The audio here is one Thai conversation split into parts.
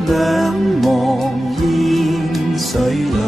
两茫烟水里。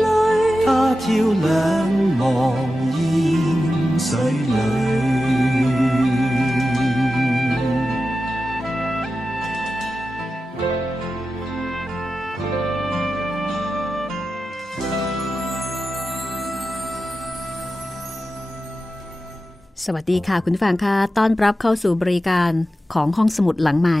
สวัสดีค่ะคุณฟังค่ะต้อนรับเข้าสู่บริการของห้องสมุดหลังใหม่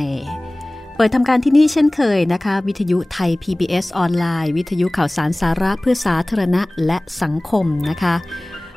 เปิดทำการที่นี่เช่นเคยนะคะ วิทยุไทย PBS ออนไลน์ วิทยุข่าวสารสาระเพื่อสาธารณะและสังคมนะคะ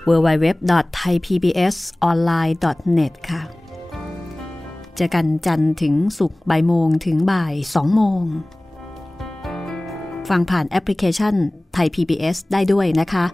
www.thaipbsonline.net ค่ะ เจอกันจันทร์ถึงศุกร์บ่ายโมงถึงบ่ายสองโมง ฟังผ่านแอปพลิเคชันไทย PBS ได้ด้วยนะคะ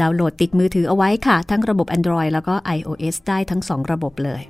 ดาวน์โหลดติดมือถือเอาไว้ค่ะ ทั้งระบบ Android แล้วก็ iOS ได้ทั้ง 2 ระบบเลย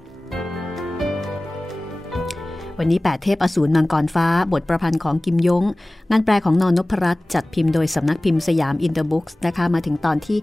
วันนี้ 8 เทพอสูรมังกรฟ้า บทประพันธ์ของกิมยง งานแปลของนอนนพรัตน์จัดพิมพ์โดยสำนักพิมพ์สยามอินเตอร์บุ๊กส์นะคะ มาถึงตอนที่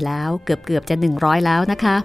94 แล้วเกือบเกือบจะ 100 แล้วนะคะ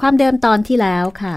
ความเดิมตอนที่แล้วค่ะ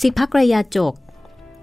ศิษย์พรรคกระยาจก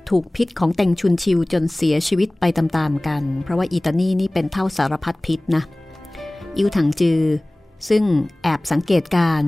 ถูกพิษของเต็งชุนชิวจนเสียชีวิตไปตามๆกัน เพราะว่าอีตานีนี่เป็นเฒ่าสารพัดพิษนะอิวถังจือ ซึ่งแอบสังเกตการ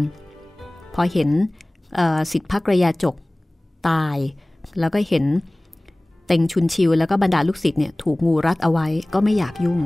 พอเห็นสิทธิพักระยาจกตาย แล้วก็เห็นเต็งชุนชิวแล้วก็บรรดาลูกศิษย์เนี่ยถูกงูรัดเอาไว้ก็ไม่อยากยุ่ง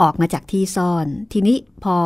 ออกมาจากที่ซ่อน ทีนี้พอ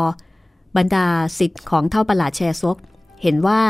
บรรดาสิทธิ์ของเท่าประหลาดแชซก เห็นว่า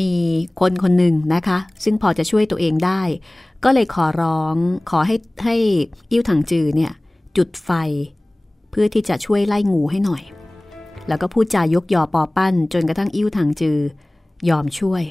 มีคนคนหนึ่งนะคะ ซึ่งพอจะช่วยตัวเองได้ ก็เลยขอร้องขอให้ให้อิ่วถังจือเนี่ยจุดไฟ เพื่อที่จะช่วยไล่งูให้หน่อย แล้วก็พูดจายกยอปอปั้น จนกระทั่งอิ่วถังจือยอมช่วย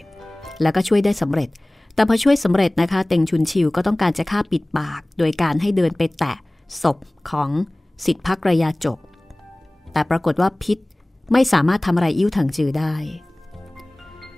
แล้วก็ช่วยได้สำเร็จ แต่พอช่วยสำเร็จนะคะ เต็งชุนชิวก็ต้องการจะฆ่าปิดปาก โดยการให้เดินไปแตะศพของสิทธิพักระยาจก แต่ปรากฏว่าพิษไม่สามารถทำอะไรอิ่วถังจือได้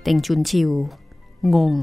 เต็งชุนชิว งง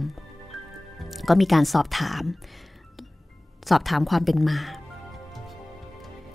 ก็มีการสอบถาม สอบถามความเป็นมา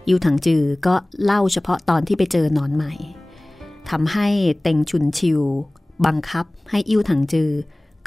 อิวถังจือก็เล่าเฉพาะตอนที่ไปเจอนอนใหม่ทำให้เต็งชุนชิว บังคับให้อิวถังจือ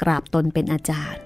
กราบตนเป็นอาจารย์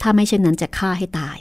ถ้าไม่เช่นนั้นจะฆ่าให้ตาย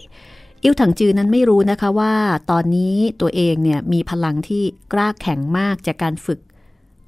อิวถังจือนั้นไม่รู้นะคะว่า ตอนนี้ตัวเองเนี่ยมีพลังที่กล้าแข็งมากจากการฝึก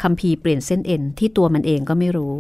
คัมภีร์เปลี่ยนเส้นเอ็นที่ตัวมันเองก็ไม่รู้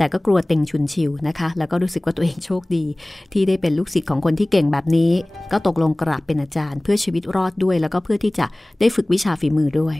แต่ก็กลัวเต็งชุนชิวนะคะ แล้วก็รู้สึกว่าตัวเองโชคดี ที่ได้เป็นลูกศิษย์ของคนที่เก่งแบบนี้ ก็ตกลงกราบเป็นอาจารย์ เพื่อชีวิตรอดด้วย แล้วก็เพื่อที่จะได้ฝึกวิชาฝีมือด้วย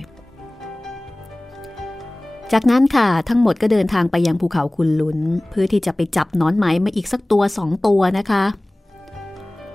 จากนั้นค่ะ ทั้งหมดก็เดินทางไปยังภูเขาคุณลุนเพื่อที่จะไปจับนอนไหมมาอีกสักตัวสองตัวนะคะ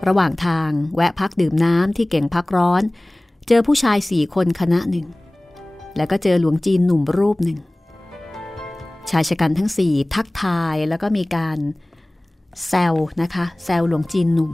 ระหว่างทางแวะพักดื่มน้ำที่เก่งพักร้อน เจอผู้ชายสี่คนคณะหนึ่ง แล้วก็เจอหลวงจีนหนุ่มรูปหนึ่ง ชายชะกันทั้งสี่ทักทายแล้วก็มีการแซวนะคะแซวหลวงจีนหนุ่ม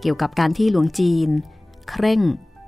เกี่ยวกับการที่หลวงจีน เคร่ง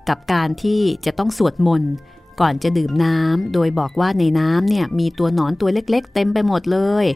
กับการที่จะต้องสวดมนต์ก่อนจะดื่มน้ำโดยบอกว่าในน้ำเนี่ยมีตัวหนอนตัวเล็ก ๆ เต็มไปหมดเลย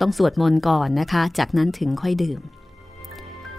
ต้องสวดมนต์ก่อนนะคะ จากนั้นถึงค่อยดื่ม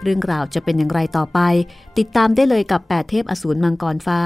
เรื่องราวจะเป็นอย่างไรต่อไป ติดตามได้เลยกับ 8 เทพอสูรมังกรฟ้า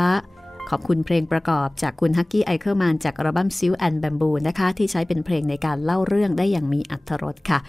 ขอบคุณเพลงประกอบจากคุณฮักกี้ไอเคิลมานน์จากอัลบั้ม Silk and Bamboo นะคะ ที่ใช้เป็นเพลงในการเล่าเรื่องได้อย่างมีอรรถรสค่ะ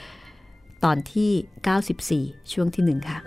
ตอนที่ 94 ช่วงที่ 1 ค่ะ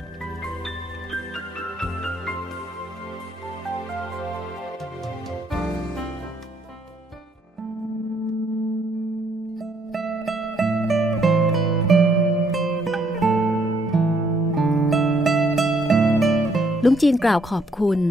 ลุงจีนกล่าวขอบคุณ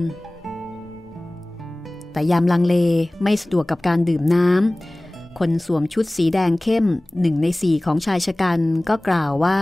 แต่ยามลังเลไม่สะดวกกับการดื่มน้ำ คนสวมชุดสีแดงเข้มหนึ่งในสี่ของชายชะกันก็กล่าวว่า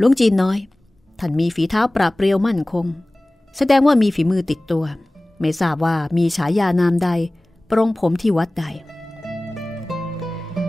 ลุงจีนน้อย ท่านมีฝีเท้าปราเปรียวมั่นคง แสดงว่ามีฝีมือติดตัว ไม่ทราบว่ามีฉายานามใด ปรงผมที่วัดใด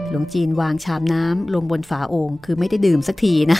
หลวงจีนวางชามน้ำลงบนฝาโอง่งคือไม่ได้ดื่มสักทีนะ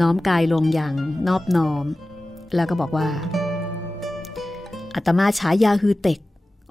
น้อมกายลงอย่างนอบน้อม แล้วก็บอกว่า อาตมาฉายาฮือเต็ก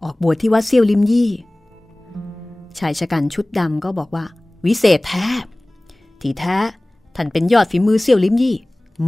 ออกบวชที่วัดเซี่ยวลิมยี่ ชายชะกันชุดดำก็บอกว่า วิเศษแท้ ที่แท้ ท่านเป็นยอดฝีมือเซี่ยวลิมยี่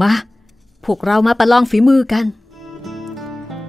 มา พวกเรามาประลองฝีมือกัน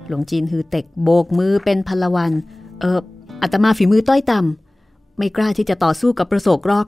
หลวงจีนฮือเต็กโบกมือเป็นพลวัน เอออาตมาฝีมือต้อยต่ำไม่กล้าที่จะต่อสู้กับประโศกรอก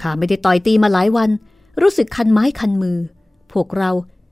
ข้าไม่ได้ต่อยตีมาหลายวัน รู้สึกคันไม้คันมือ พวกเรา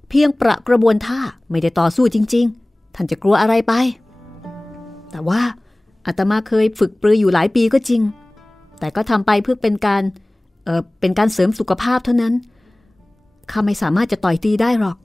เพียงประกระบวนท่าไม่ได้ต่อสู้จริง ๆ ท่านจะกลัวอะไรไป แต่ว่าอาตมาเคยฝึกปรืออยู่หลายปีก็จริง แต่ก็ทำไปเพื่อเป็นการเออเป็นการเสริมสุขภาพเท่านั้น ข้าไม่สามารถจะต่อยตีได้หรอก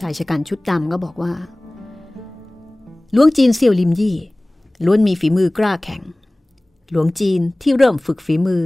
ชายชะกันชุดดำก็บอกว่าหลวงจีนเซี่ยวลิมยี่ล้วนมีฝีมือกล้าแข็ง หลวงจีนที่เริ่มฝึกฝีมือ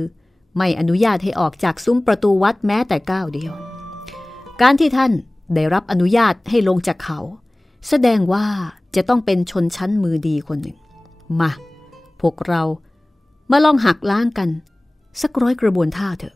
ไม่อนุญาตให้ออกจากซุ้มประตูวัดแม้แต่ก้าวเดียว การที่ท่าน ได้รับอนุญาตให้ลงจากเขา แสดงว่าจะต้องเป็นชนชั้นมือดีคนหนึ่ง มา พวกเรามาลองหักล้างกัน สักร้อยกระบวนท่าเถอะ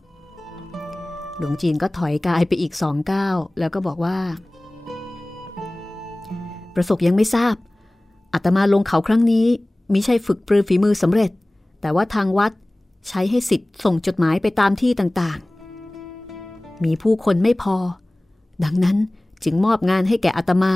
หลวงจีนก็ถอยกายไปอีกสองก้าวแล้วก็บอกว่า ประสบยังไม่ทราบอาตมาลงเขาครั้งนี้มิใช่ฝึกปรือฝีมือสำเร็จ แต่ว่าทางวัดใช้ให้สิทธิ์ส่งจดหมายไปตามที่ต่างๆ มีผู้คนไม่พอ ดังนั้นจึงมอบงานให้แก่อัตมา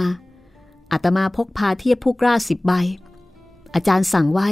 อัตมาพกพาเทียบผู้กล้าสิบใบ อาจารย์สั่งไว้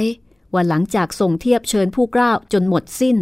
ว่าหลังจากส่งเทียบเชิญผู้กล้าจนหมดสิ้น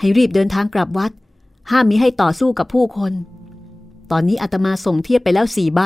ให้รีบเดินทางกลับวัด ห้ามมิให้ต่อสู้กับผู้คน ตอนนี้อาตมาส่งเทียบไปแล้วสี่ใบ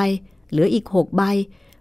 เหลืออีกหกใบ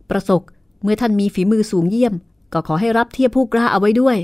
ประสบเมื่อท่านมีฝีมือสูงเยี่ยม ก็ขอให้รับเทียบผู้กล้าเอาไว้ด้วย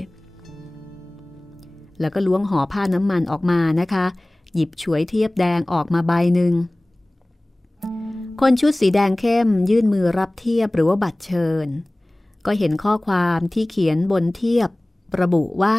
แล้วก็ล้วงห่อผ้าน้ำมันออกมานะคะ หยิบฉวยเทียบแดงออกมาใบหนึ่ง คนชุดสีแดงเข้มยื่นมือรับเทียบหรือว่าบัตรเชิญ ก็เห็นข้อความที่เขียนบนเทียบระบุว่า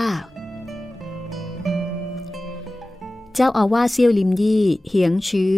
เจ้าอาวาสเซียวลิมยี่เหียงชื้อ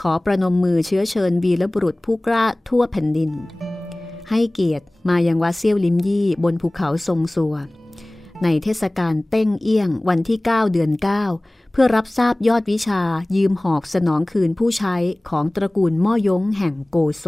ขอประนมมือเชื้อเชิญวีรบุรุษผู้กล้าทั่วแผ่นดิน ให้เกียรติมายังวัดเซียวลิมยี่บนภูเขาทรงสัวในเทศกาลเต้งเอี้ยงวันที่ 9 เดือน 9 เพื่อรับทราบยอดวิชายืมหอกสนองคืนผู้ใช้ของตระกูลม่อยงแห่งโกโซ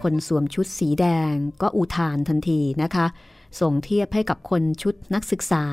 คนสวมชุดสีแดงก็อุทานทันทีนะคะ ส่งเทียบให้กับคนชุดนักศึกษา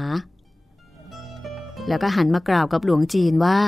แล้วก็หันมากล่าวกับหลวงจีนว่า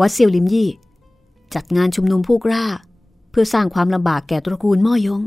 วัดเซียวลิมยี่ จัดงานชุมนุมผู้กล้า เพื่อสร้างความลำบากแก่ตระกูลม่อยง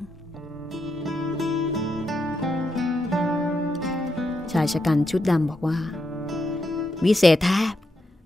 ายชะกันชุดดำบอกว่า วิเศษแท้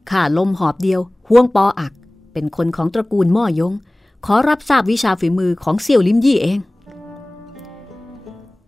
ข้าลมหอบเดียวห่วงปออัก เป็นคนของตระกูลม่อยง ขอรับทราบวิชาฝีมือของเสี่ยวลิมยี่เอง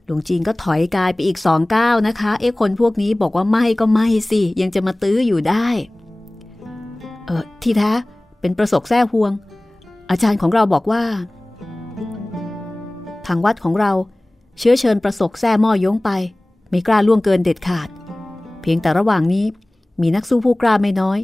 หลวงจีนก็ถอยกายไปอีกสองก้าวนะคะ เอ๊ะคนพวกนี้บอกว่าไม่ก็ไม่สิ ยังจะมาตื้ออยู่ได้ เออที่แท้เป็นประสบแท้ห่วง อาจารย์ของเราบอกว่า ทางวัดของเราเชื้อเชิญประสบแท้ม่อยงไป ไม่กล้าล่วงเกินเด็ดขาด เพียงแต่ระหว่างนี้มีนักสู้ผู้กล้าไม่น้อย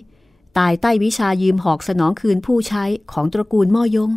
ตายใต้วิชายืมหอกสนองคืนผู้ใช้ของตระกูลม่อยง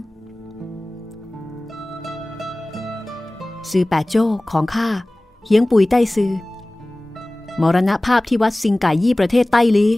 ซือแปดโจ้ของข้าเฮียงปุ๋ยใต้ซือมรณภาพที่วัดซิงไก่ยี่ประเทศใต้ลี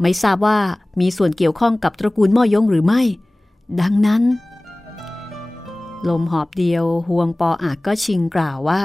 ไม่ทราบว่ามีส่วนเกี่ยวข้องกับตระกูลม่อยงหรือไม่ ดังนั้น ลมหอบเดียวห่วงปออากก็ชิงกล่าวว่า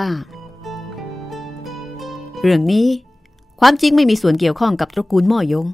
เรื่องนี้ความจริงไม่มีส่วนเกี่ยวข้องกับตระกูลม่อยง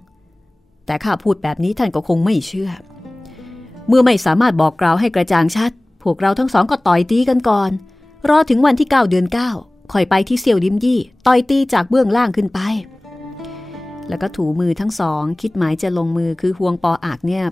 แต่ข้าพูดแบบนี้ท่านก็คงไม่เชื่อ เมื่อไม่สามารถบอกกล่าวให้กระจ่างชัด พวกเราทั้งสองก็ต่อยตีกันก่อน รอถึงวันที่ 9 เดือน 9ค่อยไปที่เซียวดิมยี่ ต่อยตีจากเบื้องล่างขึ้นไป แล้วก็ถูมือทั้งสอง คิดหมายจะลงมือคือห่วงปออากเนี่ย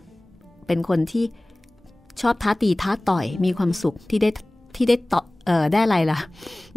เป็นคนที่ชอบท้าตีท้าต่อยมีความสุขที่ได้ที่ได้ต่อเออได้อะไรล่ะ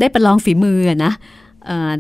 ได้ประลองฝีมือนะ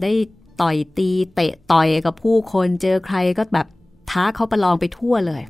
ได้ต่อยตีเตะต่อยกับผู้คนเจอใครก็แบบท้าเขาประลองไปทั่วเลย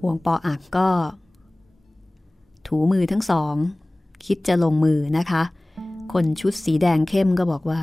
ห่วงปออักก็ ถูมือทั้งสอง คิดจะลงมือนะคะ คนชุดสีแดงเข้มก็บอกว่า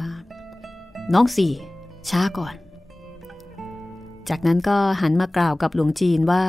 น้องสี่ ช้าก่อน จากนั้นก็หันมากล่าวกับหลวงจีนว่า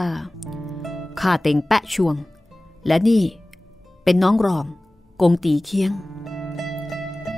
ข้าเต็งแปะช่วง และนี่เป็นน้องรอง กงตีเคียง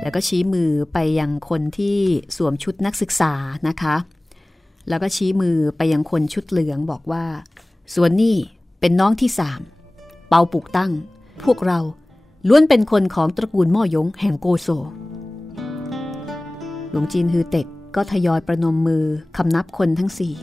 แล้วก็ชี้มือไปยังคนที่สวมชุดนักศึกษานะคะ แล้วก็ชี้มือไปยังคนชุดเหลืองบอกว่า ส่วนนี่เป็นน้องที่สามเปาปุกตั้ง พวกเราล้วนเป็นคนของตระกูลม่อยงแห่งโกโซ หลวงจีนฮือเต็กก็ทยอยประนมมือคำนับคนทั้งสี่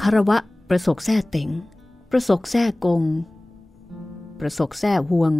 คารวะประสกแท้เต็งประสกแท้กง ประสกแท้ห่วง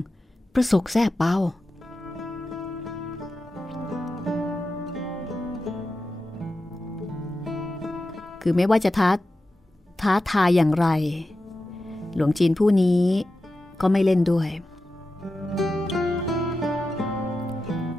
ประสกแท้เปา คือไม่ว่าจะท้าท้าทายอย่างไร หลวงจีนผู้นี้ก็ไม่เล่นด้วย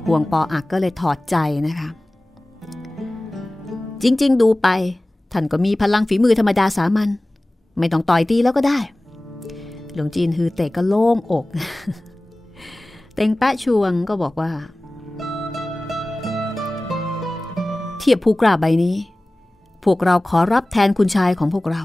ห่วงปออักก็เลยถอดใจนะคะ จริง ๆ ดูไป ท่านก็มีพลังฝีมือธรรมดาสามัญไม่ต้องต่อยตีแล้วก็ได้ หลวงจีนฮือเตะก็โล่งอก เต็งแปะชวงก็บอกว่า เทียบภูกราใบนี้ พวกเราขอรับแทนคุณชายของพวกเรา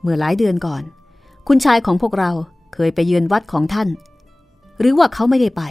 เมื่อหลายเดือนก่อน คุณชายของพวกเราเคยไปเยือนวัดของท่าน หรือว่าเขาไม่ได้ไป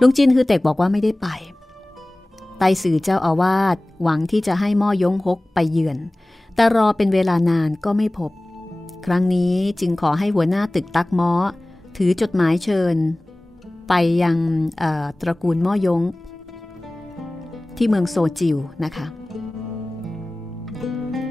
ลุงจินคือเตกบอกว่าไม่ได้ไป ไต้สื่อเจ้าอาวาสหวังที่จะให้ม่อยงฮกไปเยือน แต่รอเป็นเวลานานก็ไม่พบ ครั้งนี้จึงขอให้หัวหน้าตึกตักม้อ ถือจดหมายเชิญ ไปยังตระกูลม่อยง ที่เมืองโซจิวนะคะ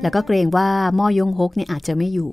แล้วก็เกรงว่าม่อยงฮกเนี่ยอาจจะไม่อยู่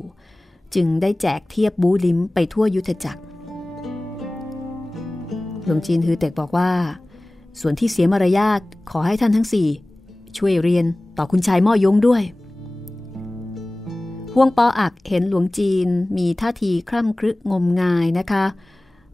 จึงได้แจกเทียบบูลิมไปทั่วยุทธจักรหลวงจีนฮือเต็กบอกว่า ส่วนที่เสียมารยาทขอให้ท่านทั้งสี่ช่วยเรียนต่อคุณชายม่อยงด้วยห่วงปออักเห็นหลวงจีนมีท่าทีคร่ำครึงมงายนะคะ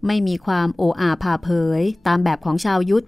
ไม่มีความโออาผาเผยตามแบบของชาวยุทธ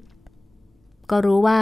ก็รู้ว่า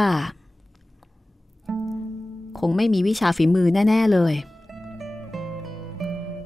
คงไม่มีวิชาฝีมือแน่ ๆเลย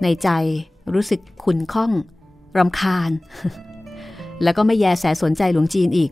ในใจรู้สึกขุนข้องรำคาญ แล้วก็ไม่แยแสสนใจหลวงจีนอีก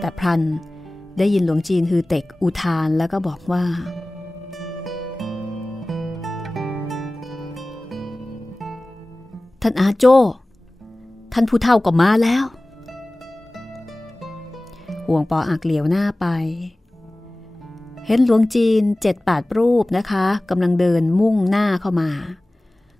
แต่พรันได้ยินหลวงจีนฮือเต็กอุทานแล้วก็บอกว่า ท่านอาโจ ท่านผู้เฒ่าก็มาแล้ว ห่วงปออักเหลียวหน้าไป เห็นหลวงจีนเจ็ดแปดรูปนะคะกำลังเดินมุ่งหน้าเข้ามา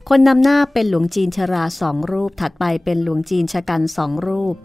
คนนำหน้าเป็นหลวงจีนชราสองรูป ถัดไปเป็นหลวงจีนชะกันสองรูป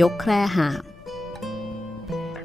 ยกแคร่หาม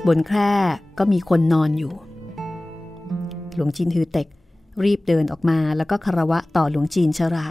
บนแคร่ก็มีคนนอนอยู่ หลวงจีนฮือเต็ก รีบเดินออกมาแล้วก็คารวะต่อหลวงจีนชรา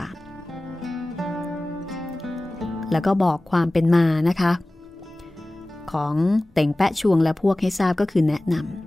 แล้วก็บอกความเป็นมานะคะ ของเต่งแปะชวงและพวกให้ทราบก็คือแนะนำ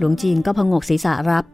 หลวงจีนก็พงกศีรษะรับ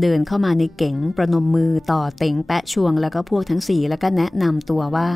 เดินเข้ามาในเก๋งประนมมือต่อเต่งแปะช่วงแล้วก็พวกทั้งสี่แล้วก็แนะนำตัวว่า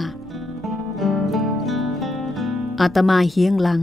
อาตมาเฮียงลัง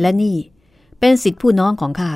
และนี่เป็นสิทธิผู้น้องของข้า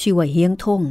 ชื่อว่าเฮียงทง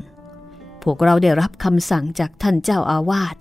พวกเราได้รับคำสั่งจากท่านเจ้าอาวาส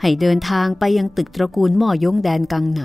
ให้เดินทางไปยังตึกตระกูลหม้อยงแดนกังหน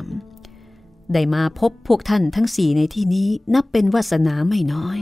ำได้มาพบพวกท่านทั้งสี่ในที่นี้นับเป็นวาสนาไม่น้อย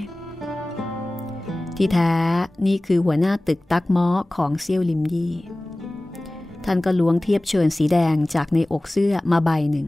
ที่แท้นี่คือหัวหน้าตึกตักม้อของเซี่ยวลิมยี่ ท่านก็ล้วงเทียบเชิญสีแดงจากในอกเสื้อมาใบหนึ่ง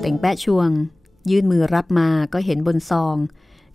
แต่งแปะชวง ยื่นมือรับมาก็เห็นบนซอง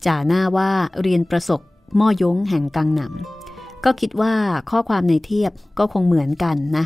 จ่าหน้าว่าเรียนประสบม่อยงแห่งกังหนำก็คิดว่าข้อความในเทียบก็คงเหมือนกันนะ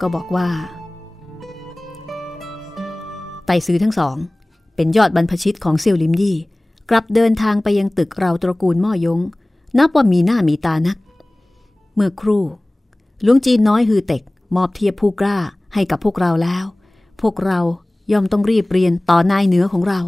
ก็บอกว่าไต่ซื้อทั้งสอง เป็นยอดบรรพชิตของเซียวลิมยี่ กลับเดินทางไปยังตึกเราตระกูลม่อยง นับว่ามีหน้ามีตานัก เมื่อครู่ลุงจีนน้อยฮือเต็ก มอบเทียบผู้กล้าให้กับพวกเราแล้ว พวกเราย่อมต้องรีบเรียนต่อนายเหนือของเรา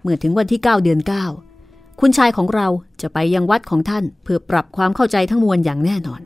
เมื่อถึงวันที่ 9 เดือน 9 คุณชายของเราจะไปยังวัดของท่านเพื่อปรับความเข้าใจทั้งมวลอย่างแน่นอน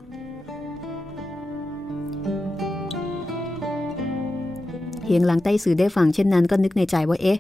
เฮียงหลังใต้สื่อได้ฟังเช่นนั้นก็นึกในใจว่าเอ๊ะ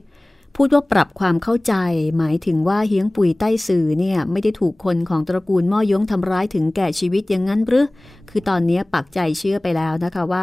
พูดว่าปรับความเข้าใจ หมายถึงว่าเฮียงปุ๋ยใต้สื่อเนี่ยไม่ได้ถูกคนของตระกูลม่อยงทำร้ายถึงแก่ชีวิตอย่างนั้นหรือคือตอนนี้ปักใจเชื่อไปแล้วนะคะว่า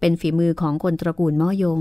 เป็นฝีมือของคนตระกูลม่อยง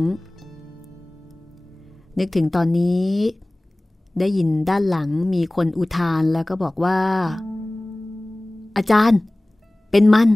นึกถึงตอนนี้ ได้ยินด้านหลังมีคนอุทานแล้วก็บอกว่า อาจารย์ เป็นมัน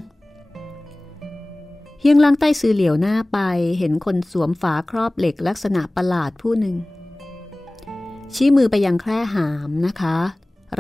เฮียงลังใต้ซื้อเหลียวหน้าไปเห็นคนสวมฝาครอบเหล็กลักษณะประหลาดผู้หนึ่ง ชี้มือไปยังแคร่หามนะคะ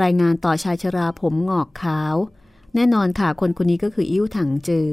รายงานต่อชายชราผมงอกขาว แน่นอนค่ะคนคนนี้ก็คืออิ้วถังเจอ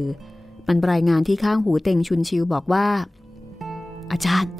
มันรายงานที่ข้างหูเต็งชุนชิวบอกว่า อาจารย์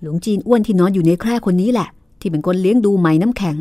หลวงจีนอ้วนที่นอนอยู่ในแคร่คนนี้แหละ ที่เป็นคนเลี้ยงดูไหมน้ำแข็ง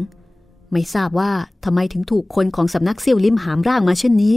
ไม่ทราบว่าทำไมถึงถูกคนของสำนักเซี่ยวลิมหามร่างมาเช่นนี้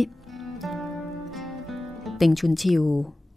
เต็งชุนชิว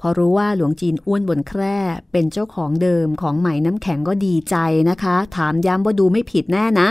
อรู้ว่าหลวงจีนอ้วนบนแคร่เป็นเจ้าของเดิมของไหมน้ำแข็งก็ดีใจนะคะ ถามย้ำว่าดูไม่ผิดแน่นะ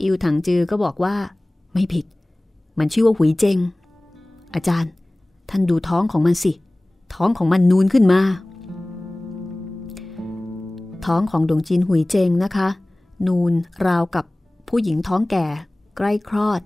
อิวถังจือก็บอกว่า ไม่ผิด มันชื่อว่าหุยเจง อาจารย์ ท่านดูท้องของมันสิ ท้องของมันนูนขึ้นมา ท้องของดวงจีนหุยเจงนะคะ นูนราวกับผู้หญิงท้องแก่ ใกล้คลอด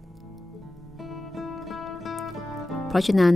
เพราะฉะนั้น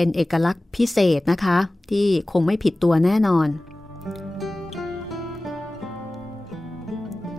เป็นเอกลักษณ์พิเศษนะคะ ที่คงไม่ผิดตัวแน่นอน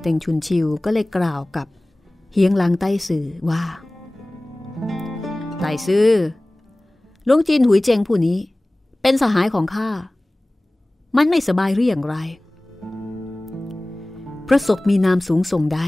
เต็งชุนชิวก็เลยกล่าวกับเฮียงลังใต้สื่อว่าไต่ซื่อลุงจีนหุยเจงผู้นี้ เป็นสหายของข้า มันไม่สบายหรืออย่างไร พระศกมีนามสูงส่งใด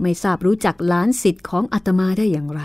ไม่ทราบรู้จักล้านสิทธิ์ของอาตมาได้อย่างไร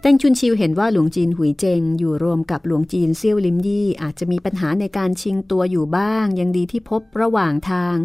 แตงชุนชิวเห็นว่าหลวงจีนหุยเจงอยู่รวมกับหลวงจีนเซี่ยวลิมยี่อาจจะมีปัญหาในการชิงตัวอยู่บ้าง ยังดีที่พบระหว่างทาง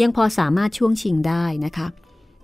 ยังพอสามารถช่วงชิงได้นะคะ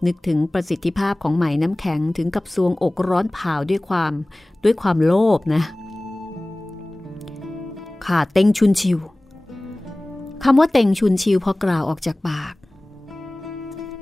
นึกถึงประสิทธิภาพของไหมน้ำแข็งถึงกับซวงอกร้อนเผาด้วยความด้วยความโลภนะข่าเต็งชุนชิวคำว่าเต็งชุนชิวพอกล่าวออกจากปาก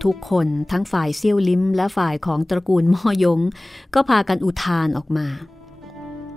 ทุกคนทั้งฝ่ายเซี่ยวลิ้ม และฝ่ายของตระกูลม่อยง ก็พากันอุทานออกมา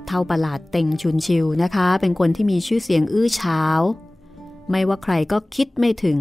เท่าประหลาดเต็งชุนชิวนะคะ เป็นคนที่มีชื่อเสียงอื้อฉาวไม่ว่าใครก็คิดไม่ถึง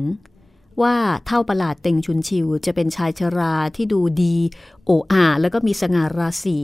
ว่าเท่าประหลาดเต็งชุนชิว จะเป็นชายชราที่ดูดี โอ้อาแล้วก็มีสง่าราศี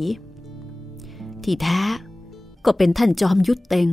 ที่แท้ก็เป็นท่านจอมยุทธเต็ง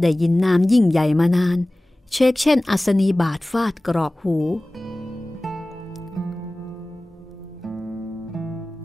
ได้ยินนามยิ่งใหญ่มานาน เชกเช่น อัศนีบาทฟาดกรอบหู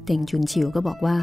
เต็งชุนชิวก็บอกว่า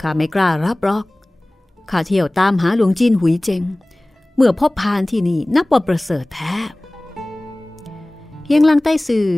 ข้าไม่กล้ารับรอก ข้าเที่ยวตามหาหลวงจีนหุยเจง เมื่อพบพานที่นี่นับว่าประเสริฐแท้เฮียงลังใต้สื่อ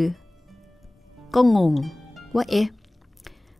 ก็งงว่าเอ๊ะ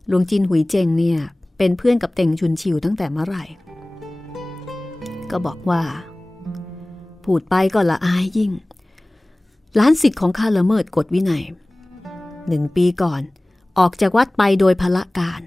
หลวงจีนหุยเจงเนี่ย เป็นเพื่อนกับเต่งชุนชิวตั้งแต่เมื่อไหร่ ก็บอกว่า พูดไปก็ละอายยิ่งล้านสิทธิ์ของข้าละเมิดกฎวินัยหนึ่งปีก่อน ออกจากวัดไปโดยพละการ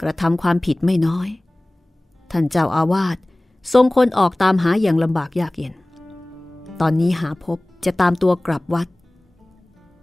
กระทำความผิดไม่น้อย ท่านเจ้าอาวาสทรงคนออกตามหาอย่างลำบากยากเย็น ตอนนี้หาพบจะตามตัวกลับวัด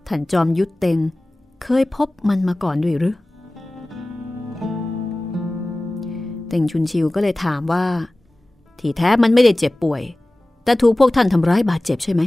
ท่านจอมยุทธเต็งเคยพบมันมาก่อนด้วยหรือ เต็งชุนชิวก็เลยถามว่า ที่แท้มันไม่ได้เจ็บป่วย แต่ถูกพวกท่านทำร้ายบาดเจ็บใช่ไหม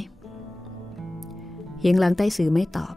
เฮียงหลังใต้สื่อไม่ตอบ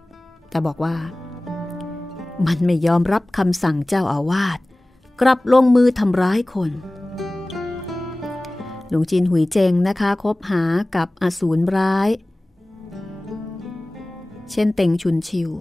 แต่บอกว่า มันไม่ยอมรับคำสั่งเจ้าอาวาส กลับลงมือทำร้ายคน หลวงจีนหุยเจงนะคะคบหากับอสูรร้าย เช่นเต็งชุนชิว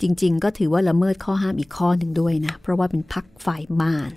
จริงๆ ก็ถือว่าละเมิดข้อห้ามอีกข้อหนึ่งด้วยนะ เพราะว่าเป็นพักฝ่ายมาร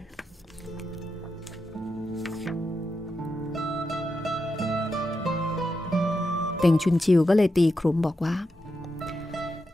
เต็งชุนชิวก็เลยตีครุมบอกว่า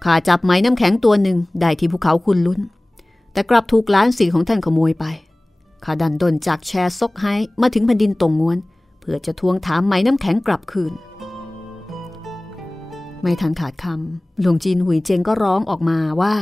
ข้าจับไหมน้ำแข็งตัวหนึ่งได้ที่ภูเขาคุณลุ้น แต่กลับถูกล้านสีของท่านขโมยไปข้าดันดนจากแชร์ซกให้มาถึงแผ่นดินตรงงวน เพื่อจะทวงถามไหมน้ำแข็งกลับคืน ไม่ทันขาดคำหลวงจีนหุยเจงก็ร้องออกมาว่า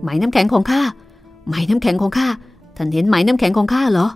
ไหมน้ำแข็งของข้าไหมน้ำแข็งของข้าท่านเห็นไหมน้ำแข็งของข้าเหรอ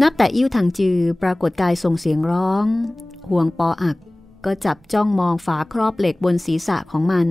นับแต่อิ่วทางจือปรากฏกายส่งเสียงร้อง ห่วงปออัก ก็จับจ้องมองฝาครอบเหล็กบนศีรษะของมัน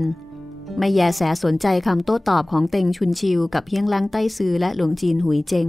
ไม่แยแสสนใจคำโต้ตอบของเต็งชุนชิว กับเฮียงลังใต้ซือและหลวงจีนหุยเจง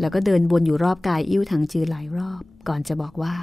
แล้วก็เดินวนอยู่รอบกายอิ่วทางจือหลายรอบ ก่อนจะบอกว่า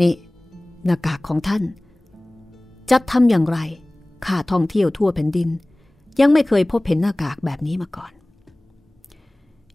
นี่หน้ากากของท่านจะทำอย่างไรข้าท่องเที่ยวทั่วแผ่นดิน ยังไม่เคยพบเห็นหน้ากากแบบนี้มาก่อน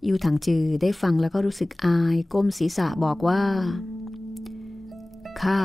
ยูถังจือได้ฟังแล้วก็รู้สึกอายก้มศีรษะบอกว่าข้า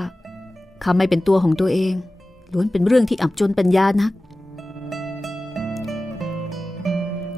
ข้าไม่เป็นตัวของตัวเอง ล้วนเป็นเรื่องที่อับจนปัญญานัก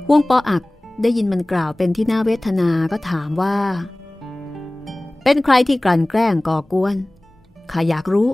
ห่วงปออักได้ยินมันกล่าวเป็นที่น่าเวทนาก็ถามว่า เป็นใครที่กลั่นแกล้งก่อกวนข้าอยากรู้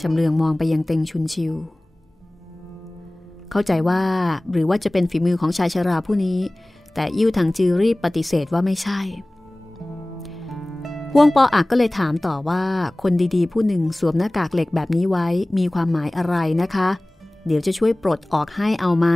ชำเลืองมองไปยังเต็งชุนชิว เข้าใจว่าหรือว่าจะเป็นฝีมือของชายชราผู้นี้ แต่ยิ้วถังจือรีบปฏิเสธว่าไม่ใช่วงปออักก็เลยถามต่อว่าคนดีๆ ผู้หนึ่งสวมหน้ากากเหล็กแบบนี้ไว้มีความหมายอะไรนะคะ เดี๋ยวจะช่วยปลดออกให้เอาไหม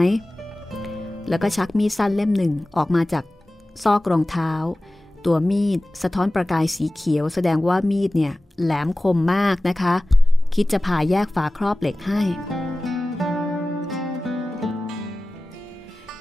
แล้วก็ชักมีดสั้นเล่มหนึ่งออกมาจากซอกรองเท้า ตัวมีดสะท้อนประกายสีเขียว แสดงว่ามีดเนี่ยแหลมคมมากนะคะ คิดจะผ่าแยกฝาครอบเหล็กให้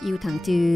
อิวถังจือ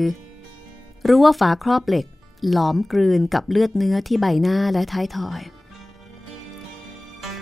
รู้ว่าฝาครอบเหล็ก หลอมกลืนกับเลือดเนื้อที่ใบหน้าและท้ายทอย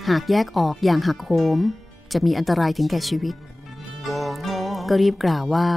หากแยกออกอย่างหักโหม จะมีอันตรายถึงแก่ชีวิต ก็รีบกล่าวว่า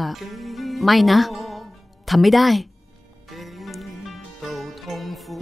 ไม่นะทำไม่ได้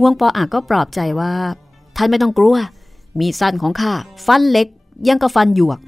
วงปออาก็ปลอบใจว่า ท่านไม่ต้องกลัว มีสั้นของข้าฟันเล็กยังก็ฟันหยวก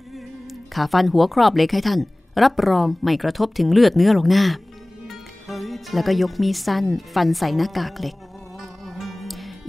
ข้าฟันหัวครอบเล็กให้ท่าน รับรองไม่กระทบถึงเลือดเนื้อหรอกหน้า แล้วก็ยกมีดสั้นฟันใส่หน้ากากเหล็ก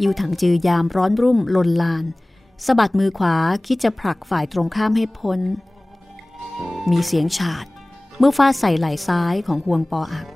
ยิวถังจือยามร้อนรุ่มลนลานสะบัดมือขวาคิดจะผลักฝ่ายตรงข้ามให้พ้น มีเสียงฉาด เมื่อฟาดใส่ไหล่ซ้ายของห่วงปออัก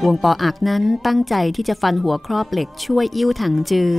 ห่วงปออักนั้นตั้งใจที่จะฟันหัวครอบเหล็กช่วยอิ่วถังจือ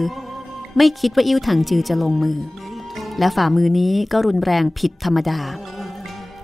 ไม่คิดว่าอิ่วถังจือจะลงมือ และฝ่ามือนี้ก็รุนแรงผิดธรรมดา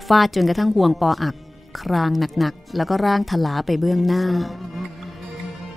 ฟาดจนกระทั่งห่วงปออัก ครางหนักๆ แล้วก็ร่างถลาไปเบื้องหน้า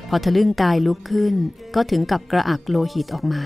พอทะลึ่งกายลุกขึ้น ก็ถึงกับกระอักโลหิตออกมา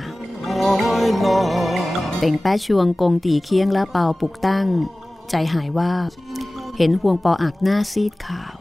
เต่งแป้ชวงกงตีเคียงและเปาปลุกตั้ง ใจหายว่า เห็นห่วงปออักหน้าซีดขาว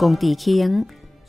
กงตีเคียง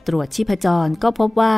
ตรวจชีพจรก็พบว่า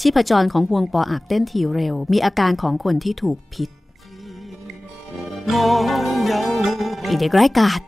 ชีพจรของห่วงปออักเต้นถี่เร็ว มีอาการของคนที่ถูกผิดอีเด็กไร้กาด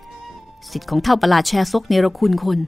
สิทธิ์ของเท่าประหลาดแชร์ซกเนรคุณคน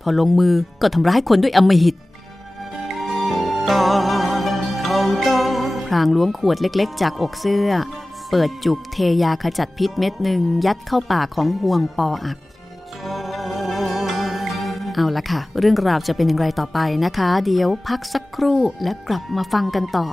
พอลงมือก็ทำร้ายคนด้วยอมหิตลางล้วงขวดเล็กๆ จากอกเสื้อ เปิดจุกเทยาขจัดพิษเม็ดหนึ่งยัดเข้าปากของห่วงปออัก เอาละค่ะ เรื่องราวจะเป็นอย่างไรต่อไปนะคะ เดี๋ยวพักสักครู่และกลับมาฟังกันต่อ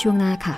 ช่วงหน้าค่ะ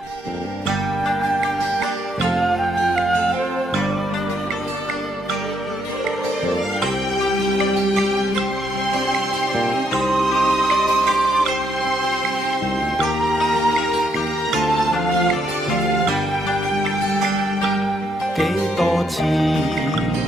似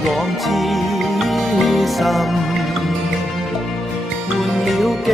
往之深，换 了几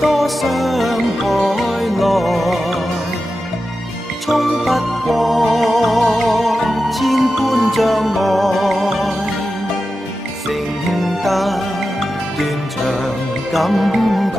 多伤海来，冲不过千般障碍，剩得断肠感慨，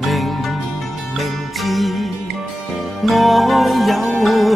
明明知爱有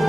害。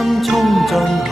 心冲进恨。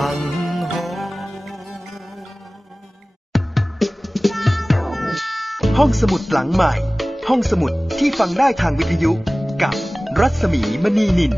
ห้องสมุดหลังใหม่ ห้องสมุดที่ฟังได้ทางวิทยุกับรัศมีมณีนิน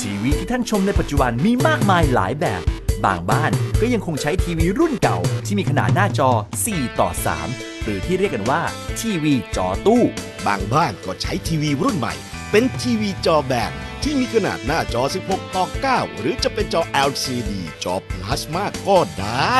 ทีวีที่ท่านชมในปัจจุบันมีมากมายหลายแบบ บางบ้านก็ยังคงใช้ทีวีรุ่นเก่าที่มีขนาดหน้าจอ 4 ต่อ 3 หรือที่เรียกกันว่าทีวีจอตู้ บางบ้านก็ใช้ทีวีรุ่นใหม่ เป็นทีวีจอแบนที่มีขนาดหน้าจอ 16 ต่อ 9 หรือจะเป็นจอ LCD จอพลาสมาก็ได้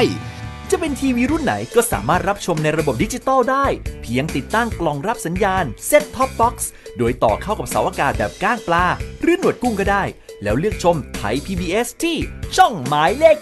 จะเป็นทีวีรุ่นไหนก็สามารถรับชมในระบบดิจิตอลได้ เพียงติดตั้งกล่องรับสัญญาณ Set Top Box โดยต่อเข้ากับเสาอากาศแบบก้างปลา หรือหนวดกุ้งก็ได้ แล้วเลือกชมไทย PBS ที่ช่องหมายเลข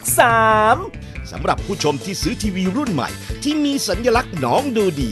3 สำหรับผู้ชมที่ซื้อทีวีรุ่นใหม่ ที่มีสัญลักษณ์น้องดูดี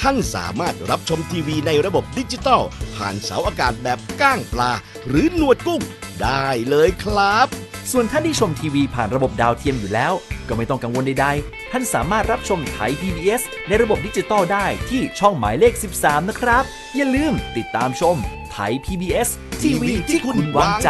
ท่านสามารถรับชมทีวีในระบบดิจิตอลผ่านเสาอากาศแบบก้างปลา หรือหนวดกุ้งได้เลยครับ ส่วนท่านที่ชมทีวีผ่านระบบดาวเทียมอยู่แล้ว ก็ไม่ต้องกังวลใดๆ ท่านสามารถรับชมไทย PBS ในระบบดิจิตอลได้ที่ช่องหมายเลข 13 นะครับ อย่าลืมติดตามชมไทย PBS ทีวีที่คุณวางใจ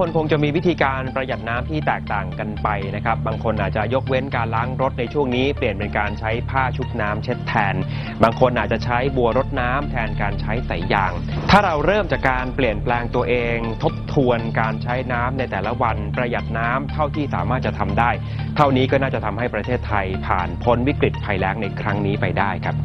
คนคงจะมีวิธีการประหยัดน้ำที่แตกต่างกันไปนะครับ บางคนอาจจะยกเว้นการล้างรถในช่วงนี้ เปลี่ยนเป็นการใช้ผ้าชุบน้ำเช็ดแทน บางคนอาจจะใช้บัวรดน้ำแทนการใช้สายยาง ถ้าเราเริ่มจากการเปลี่ยนแปลงตัวเอง ทบทวนการใช้น้ำในแต่ละวันประหยัดน้ำเท่าที่สามารถจะทำได้ เท่านี้ก็น่าจะทำให้ประเทศไทยผ่านพ้นวิกฤตภัยแล้งในครั้งนี้ไปได้ครับ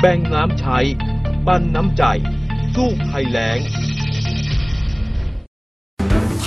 แบ่งน้ำใช้ ปั้นน้ำใจ สู้ภัยแล้ง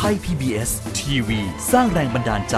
ทย PBS ทีวีสร้างแรงบันดาลใจ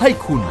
ให้คุณ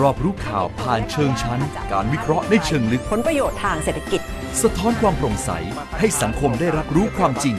รอบรู้ข่าวผ่านเชิงชั้น การวิเคราะห์ในเชิงลึก ผลประโยชน์ทางเศรษฐกิจ สะท้อนความโปร่งใส ให้สังคมได้รับรู้ความจริง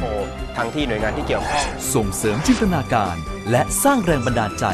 ทั้งที่หน่วยงานที่เกี่ยวข้องส่งเสริมจินตนาการ และสร้างแรงบันดาลใจ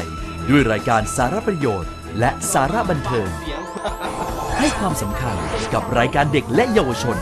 ด้วยรายการสาระประโยชน์ และสาระบันเทิง ให้ความสำคัญกับรายการเด็กและเยาวชน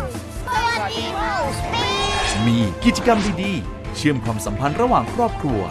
มีกิจกรรมดีๆ เชื่อมความสัมพันธ์ระหว่างครอบครัว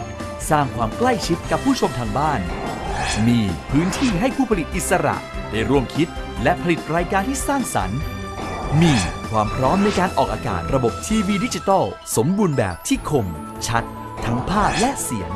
สร้างความใกล้ชิดกับผู้ชมทางบ้าน มีพื้นที่ให้ผู้ผลิตอิสระได้ร่วมคิดและผลิตรายการที่สร้างสรรค์ มีความพร้อมในการออกอากาศระบบทีวีดิจิตอลสมบูรณ์แบบที่คม ชัด ทั้งภาพและเสียง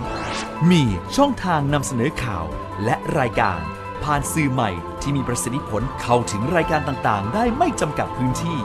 มีช่องทางนำเสนอข่าวและรายการ ผ่านสื่อใหม่ที่มีประสิทธิผลเข้าถึงรายการต่างๆ ได้ไม่จำกัดพื้นที่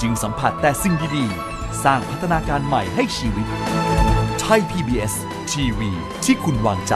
จึงสัมผัสแต่สิ่งดีๆ สร้างพัฒนาการใหม่ให้ชีวิต ไทย PBS ทีวีที่คุณวางใจ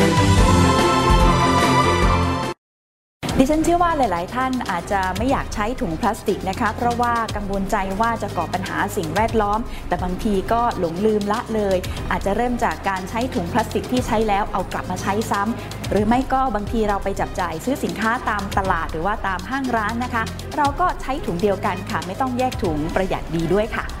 ดิฉันเชื่อว่าหลาย ๆ ท่านอาจจะไม่อยากใช้ถุงพลาสติกนะคะ เพราะว่ากังวลใจว่าจะก่อปัญหาสิ่งแวดล้อม แต่บางทีก็หลงลืมละเลย อาจจะเริ่มจากการใช้ถุงพลาสติกที่ใช้แล้วเอากลับมาใช้ซ้ำหรือไม่ก็บางทีเราไปจับจ่ายซื้อสินค้าตามตลาดหรือว่าตามห้างร้านนะคะ เราก็ใช้ถุงเดียวกันค่ะ ไม่ต้องแยกถุงประหยัดดีด้วยค่ะ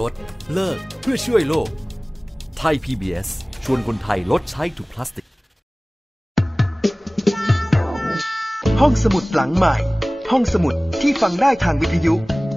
ลด เลิกเพื่อช่วยโลก ไทย PBS ชวนคนไทยลดใช้ถุงพลาสติก ห้องสมุดหลังใหม่ ห้องสมุดที่ฟังได้ทางวิทยุ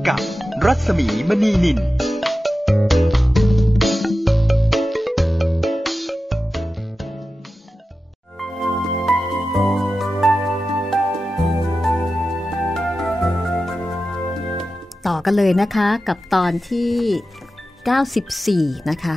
กับรัศมีมณีนิน กันเลยนะคะกับตอนที่ 94 นะคะ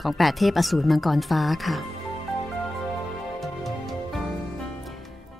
ของแปดเทพอสูรมังกรฟ้าค่ะ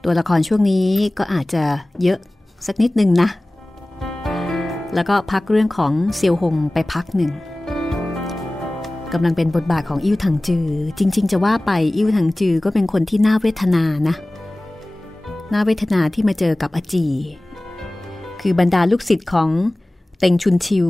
ตัวละครช่วงนี้ก็อาจจะเยอะสักนิดนึงนะ แล้วก็พักเรื่องของเซียวหงไปพักหนึ่งกำลังเป็นบทบาทของอิ่วถังจือ จริง ๆ จะว่าไปอิ่วถังจือก็เป็นคนที่น่าเวทนานะ น่าเวทนาที่มาเจอกับอาจี คือบรรดาลูกศิษย์ของเต็งชุนชิว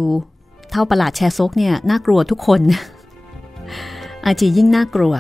เท่าประหลาดแชซกเนี่ยน่ากลัวทุกคน อาจียิ่งน่ากลัว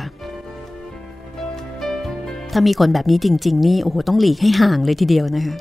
ถ้ามีคนแบบนี้จริง ๆ นี่โอ้โหต้องหลีกให้ห่างเลยทีเดียวนะคะ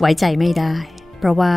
ไว้ใจไม่ได้ เพราะว่า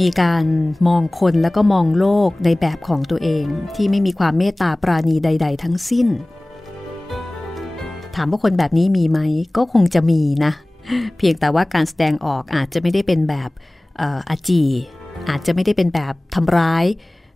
มีการมองคนแล้วก็มองโลกในแบบของตัวเองที่ไม่มีความเมตตาปราณีใด ๆ ทั้งสิ้น ถามว่าคนแบบนี้มีไหม ก็คงจะมีนะ เพียงแต่ว่าการแสดงออกอาจจะไม่ได้เป็นแบบอาจี อาจจะไม่ได้เป็นแบบทำร้าย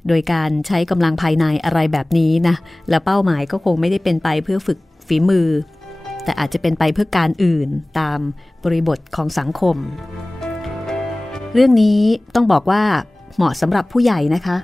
โดยการใช้กำลังภายในอะไรแบบนี้นะ และเป้าหมายก็คงไม่ได้เป็นไปเพื่อฝึกฝีมือ แต่อาจจะเป็นไปเพื่อการอื่นตามบริบทของสังคม เรื่องนี้ต้องบอกว่าเหมาะสำหรับผู้ใหญ่นะคะ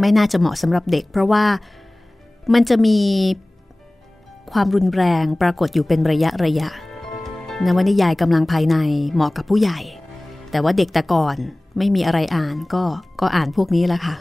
ไม่น่าจะเหมาะสำหรับเด็ก เพราะว่ามันจะมีความรุนแรงปรากฏอยู่เป็นระยะระยะ นวนิยายกำลังภายในเหมาะกับผู้ใหญ่ แต่ว่าเด็กแต่ก่อนไม่มีอะไรอ่านก็ก็อ่านพวกนี้แหละค่ะ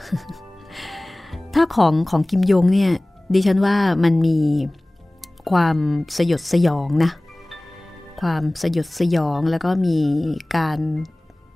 ถ้าของของกิมยงเนี่ยดิฉันว่ามันมีความสยดสยองนะ ความสยดสยองแล้วก็มีการ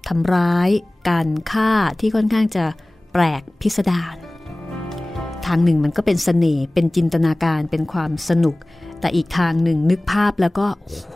ทำร้าย การฆ่าที่ค่อนข้างจะแปลกพิสดารทางหนึ่งมันก็เป็นสเสน่ห์เป็นจินตนาการเป็นความสนุก แต่อีกทางหนึ่งนึกภาพแล้วก็โห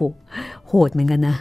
โหดเหมือนกันนะ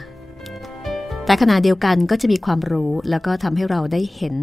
แต่ขณะเดียวกันก็จะมีความรู้แล้วก็ทำให้เราได้เห็น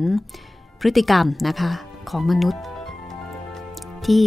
พฤติกรรมนะคะของมนุษย์ ที่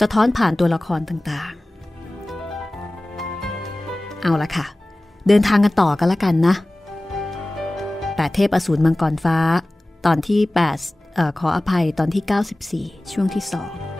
สะท้อนผ่านตัวละครต่างๆ เอาละค่ะ เดินทางกันต่อกันละกันนะแปดเทพอสูรมังกรฟ้า ตอนที่8ขออภัยตอนที่ 94 ช่วงที่ 2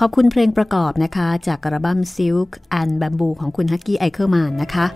ขอบคุณเพลงประกอบนะคะ จากกระบัม Silk and Bamboo ของคุณฮักกี้ไอเคอร์มานนะคะ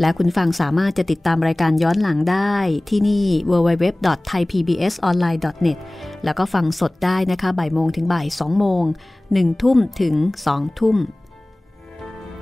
และคุณฟังสามารถจะติดตามรายการย้อนหลังได้ที่นี่ www.thaipbsonline.net แล้วก็ฟังสดได้นะคะบ่ายโมงถึงบ่าย2โมง1ทุ่มถึง2ทุ่ม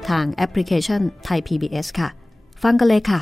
ทางแอปพลิเคชันไทย PBS ค่ะ ฟังกันเลยค่ะ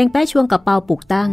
ต็งแป้ชวงกับเปาปุกตั้ง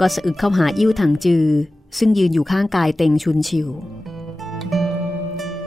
ก็สะอึกเข้าหาอิ่วถังจือ ซึ่งยืนอยู่ข้างกายเต็งชุนชิว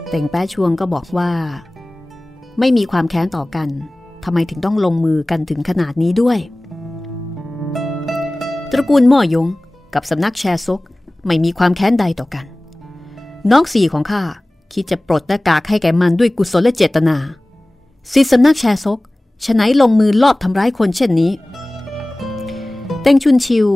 เต็งแป้ชวงก็บอกว่า ไม่มีความแค้นต่อกันทำไมถึงต้องลงมือกันถึงขนาดนี้ด้วย ตระกูลม่อยงกับสำนักแชซกไม่มีความแค้นใดต่อกัน น้องสี่ของข้าคิดจะปลดหน้ากากให้แก่มันด้วยกุศลและเจตนาสิสำนักแชซกฉไหนลงมือลอบทำร้ายคนเช่นนี้ เต้งชุนชิว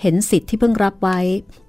เห็นสิทธิ์ที่เพิ่งรับไว้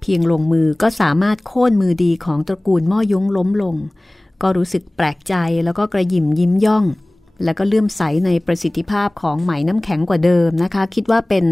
เพียงลงมือก็สามารถโค่นมือดีของตระกูลม่อยงล้มลง ก็รู้สึกแปลกใจแล้วก็กระยิมยิ้มย่อง แล้วก็เลื่อมใสในประสิทธิภาพของไหมน้ำแข็งกว่าเดิมนะคะ คิดว่าเป็น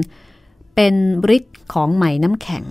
เป็นฤทธิ์ของไหมน้ำแข็ง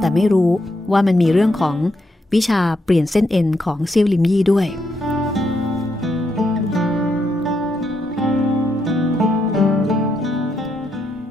แต่ไม่รู้ว่ามันมีเรื่องของวิชาเปลี่ยนเส้นเอ็นของเซียวลิมยี่ด้วย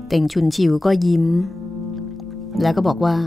เต่งชุนชิวก็ยิ้ม แล้วก็บอกว่า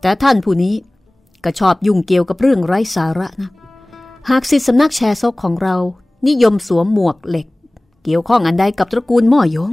แต่ท่านผู้นี้ก็ชอบยุ่งเกี่ยวกับเรื่องไร้สาระนะ หากสิทธิสำนักแชร์ซกของเรา นิยมสวมหมวกเหล็ก เกี่ยวข้องอันใดกับตระกูลม่อยง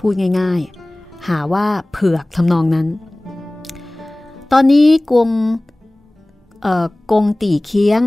พูดง่ายๆ หาว่าเผือกทำนองนั้น ตอนนี้กลมกงตีเคียง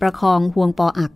ประคองห่วงปออัก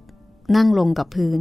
นั่งลงกับพื้น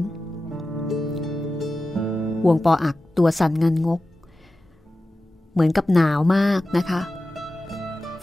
วงปออักตัวสั่นงันงก เหมือนกับหนาวมากนะคะ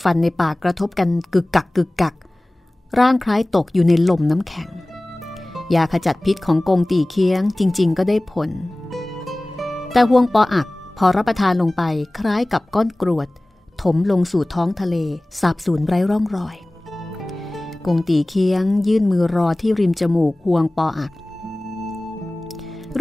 ฟันในปากกระทบกันกึกกักกึกกัก ร่างคล้ายตกอยู่ในลมน้ำแข็ง ยาขจัดพิษของกงตีเคียงจริง ๆ ก็ได้ผล แต่ห่วงปออักพอรับประทานลงไปคล้ายกับก้อนกรวด ถมลงสู่ท้องทะเล สาบสูญไร้ร่องรอย กงตีเคียงยื่นมือรอที่ริมจมูกห่วงปออัก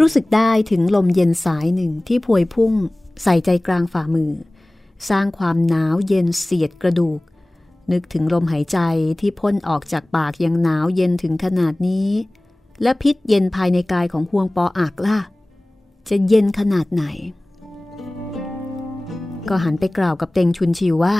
รู้สึกได้ถึงลมเย็นสายหนึ่งที่พวยพุ่งใส่ใจกลางฝ่ามือ สร้างความหนาวเย็นเสียดกระดูก นึกถึงลมหายใจที่พ่นออกจากปากยังหนาวเย็นถึงขนาดนี้ และพิษเย็นภายในกายของห่วงปออักล่ะ จะเย็นขนาดไหน ก็หันไปกล่าวกับเต็งชุนชิวว่า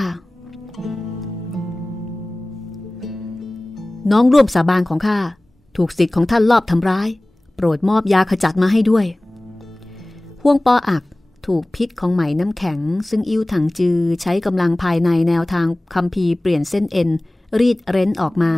น้องร่วมสาบานของข้าถูกสิทธิ์ของท่านลอบทำร้าย โปรดมอบยาขจัดมาให้ด้วย ห่วงปออักถูกพิษของไหมน้ำแข็ง ซึ่งอิ้วถังจือใช้กำลังภายในแนวทางคำพีเปลี่ยนเส้นเอ็น รีดเร้นออกมา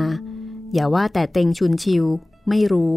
อย่าว่าแต่เต็งชุนชิวไม่รู้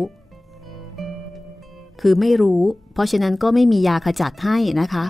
คือไม่รู้ เพราะฉะนั้นก็ไม่มียาขจัดให้นะคะ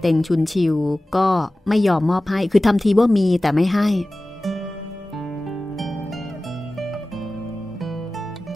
เต็งชุนชิวก็ไม่ยอมมอบให้ คือทำทีว่ามีแต่ไม่ให้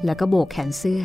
แล้วก็โบกแขนเสื้อ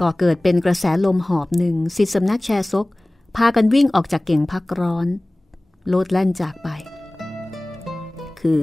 ก็เกิดเป็นกระแสลมหอบหนึ่งสิทธิสำนักแชร์ซก พากันวิ่งออกจากเก่งพักร้อน โลดแล่นจากไป คือ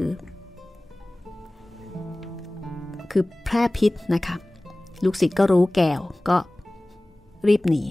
คือแพร่พิษนะคะลูกศิษย์ก็รู้แก้วก็รีบหนี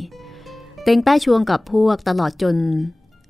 เต็งแป้ชวงกับพวกตลอดจน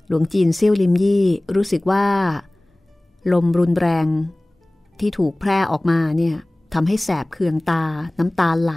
หลวงจีนเซี่ยวลิมยี่ รู้สึกว่า ลมรุนแรงที่ถูกแพร่ออกมาเนี่ยทำให้แสบเคืองตาน้ำตาไหล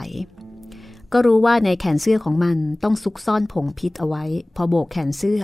ก็รู้ว่าในแขนเสื้อของมันต้องซุกซ่อนผงพิษเอาไว้ พอโบกแขนเสื้อ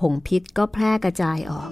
ผงพิษก็แพร่กระจายออก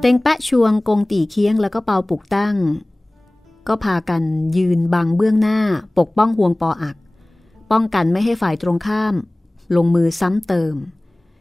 เต็งแปะชวงกงตีเคียงแล้วก็เปาปุกตั้ง ก็พากันยืนบังเบื้องหน้าปกป้องห่วงปออัก ป้องกันไม่ให้ฝ่ายตรงข้าม ลงมือซ้ำเติม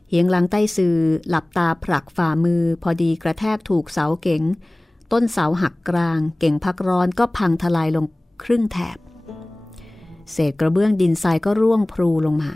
เฮียงหลังใต้ซือหลับตาผลักฝ่ามือ พอดีกระแทกถูกเสาเก๋งต้นเสาหักกลาง เก่งพักร้อนก็พังทลายลงครึ่งแถบ เศษกระเบื้องดินทรายก็ร่วงพลูลงมา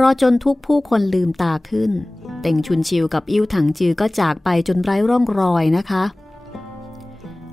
รอจนทุกผู้คนลืมตาขึ้น เต่งชุนชิวกับอิ่วถังจือก็จากไปจนไร้ร่องรอยนะคะ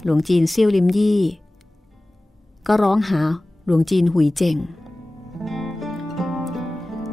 หลวงจีนเซี่ยวลิมยี่ ก็ร้องหาหลวงจีนหุยเจง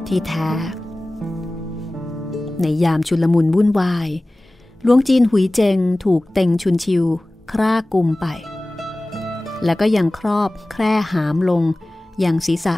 ที่แท้ ในยามชุลมุนวุ่นวายหลวงจีนหุยเจงถูกเต็งชุนชิว คร่ากุมไป แล้วก็ยังครอบแคร่หามลง อย่างศีรษะ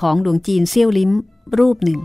ของหลวงจีนเซี่ยวลิ้มรูปหนึ่ง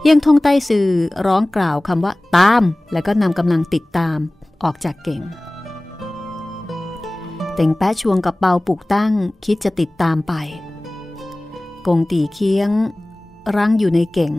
เฮียงทงใต้สื่อร้องกล่าวคำว่าตาม แล้วก็นำกำลังติดตามออกจากเก่ง เต่งแป๊ะชวงกับเปาปลูกตั้งคิดจะติดตามไป กงตีเคียงรั้งอยู่ในเก๋ง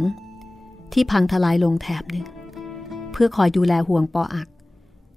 ที่พังทลายลงแถบหนึ่ง เพื่อคอยดูแลห่วงปออัก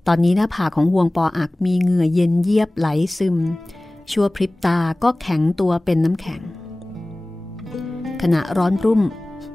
ตอนนี้หน้าผากของห่วงปออักมีเหงื่อเย็นเยียบไหลซึม ชั่วพริบตาก็แข็งตัวเป็นน้ำแข็ง ขณะร้อนรุ่ม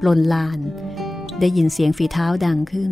ลนลาน ได้ยินเสียงฝีเท้าดังขึ้น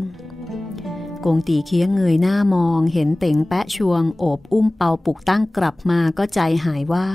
กงตีเคี้ยงเงยหน้ามองเห็นเต่งแปะชวง โอบอุ้มเปาปลุกตั้งกลับมาก็ใจหายว่า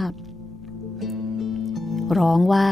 ร้องว่า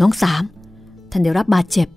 น้องสามท่านได้รับบาดเจ็บ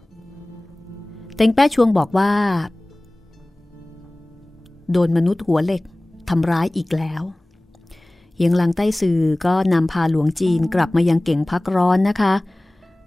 เต่งแป้ชวงบอกว่า โดนมนุษย์หัวเหล็กทำร้ายอีกแล้วเฮียงลังใต้ซือก็นำพาหลวงจีนกลับมายังเก่งพักร้อนนะคะ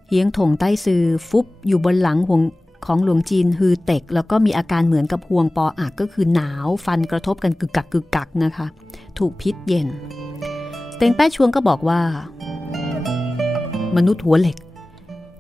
เฮียงถงใต้ซือฟุบอยู่บนหลังห่วงของหลวงจีนฮือเต็ก แล้วก็มีอาการเหมือนกับห่วงปออักก็คือหนาวฟันกระทบกันกึกกักกึกกักนะคะ ถูกพิษเย็น เต็งแป้ชวงก็บอกว่า มนุษย์หัวเหล็ก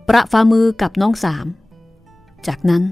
ประฝ่ามือกับน้องสาม จากนั้น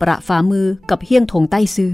ประฝ่ามือกับเฮี้ยงถงใต้ซือ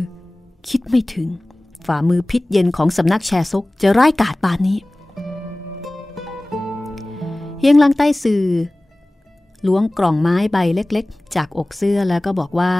คิดไม่ถึง ฝ่ามือพิษเย็นของสำนักแชร์ซกจะร้ายกาจปานนี้ เฮียงลังใต้ซือล้วงกล่องไม้ใบเล็กๆ จากอกเสื้อแล้วก็บอกว่า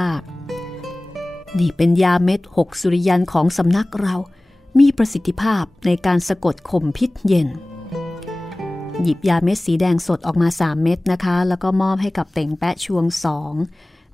นี่เป็นยาเม็ดหกสุริยันของสำนักเรา มีประสิทธิภาพในการสะกดข่มพิษเย็น หยิบยาเม็ดสีแดงสดออกมา3เม็ดนะคะ แล้วก็มอบให้กับเต่งแปะชวงสอง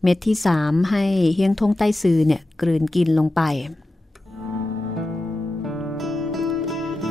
เม็ดที่3ให้เฮียงทงใต้ซือเนี่ยกลืนกินลงไป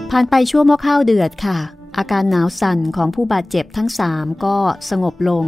ผ่านไปชั่วหม้อข้าวเดือดค่ะ อาการหนาวสั่นของผู้บาดเจ็บทั้งสามก็สงบลง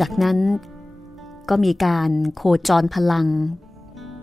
จากนั้นก็มีการโคจรพลัง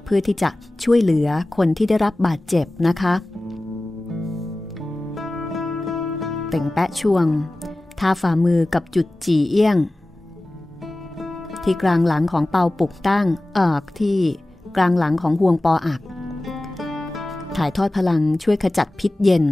เพื่อที่จะช่วยเหลือคนที่ได้รับบาดเจ็บนะคะ เต่งแปะช่วง ท่าฝ่ามือกับจุดจีเอี้ยง ที่กลางหลังของเปาปุกตั้งเอิกที่กลางหลังของห่วงปออัก ถ่ายทอดพลังช่วยขจัดพิษเย็น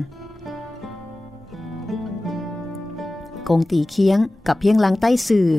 กงตีเคียงกับเพียงลังใต้สื่อ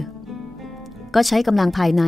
ก็ใช้กำลังภายใน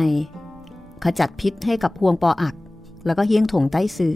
ขจัดพิษให้กับห่วงปออัก แล้วก็เฮี้ยงถงใต้สื่อ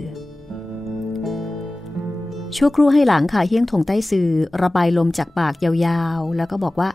ชั่วครู่ให้หลังค่ะเฮี้ยงถงใต้สื่อระบายลมจากปากยาวๆ แล้วก็บอกว่า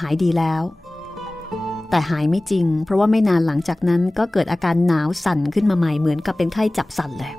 หายดีแล้ว แต่หายไม่จริง เพราะว่าไม่นานหลังจากนั้นก็เกิดอาการหนาวสั่นขึ้นมาใหม่เหมือนกับเป็นไข้จับสั่นเลย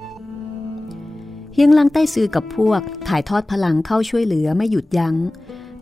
เฮียงลังใต้ซื่อกับพวกถ่ายทอดพลังเข้าช่วยเหลือไม่หยุดยัง้ง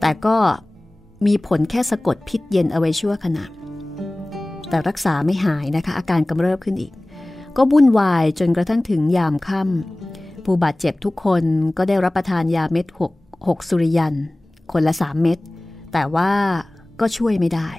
แต่ก็มีผลแค่สะกดพิษเย็นเอาไว้ชั่วขณะแต่รักษาไม่หายนะคะ อาการกำเริบขึ้นอีก ก็บุ่นวายจนกระทั่งถึงยามค่ำ ผู้บาดเจ็บทุกคนก็ได้รับประทานยาเม็ดหกหกสุริยัน คนละสามเม็ด แต่ว่าก็ช่วยไม่ได้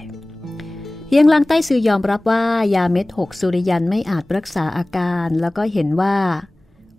เฮียงลังใต้ซือยอมรับว่ายาเม็ดหกสุริยันไม่อาจรักษาอาการ แล้วก็เห็นว่า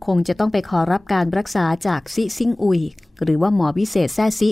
คงจะต้องไปขอรับการรักษาจากซิซิงอุย หรือว่าหมอวิเศษแซ่ซิ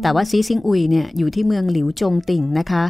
แต่ว่าซิซิงอุยเนี่ยอยู่ที่เมืองหลิวจงติ่งนะคะ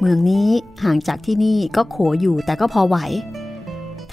เมืองนี้ห่างจากที่นี่ก็โขอยู่แต่ก็พอไหว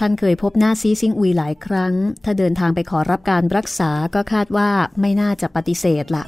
ท่านเคยพบหน้าซิซิงอุยหลายครั้ง ถ้าเดินทางไปขอรับการรักษาก็คาดว่าไม่น่าจะปฏิเสธละ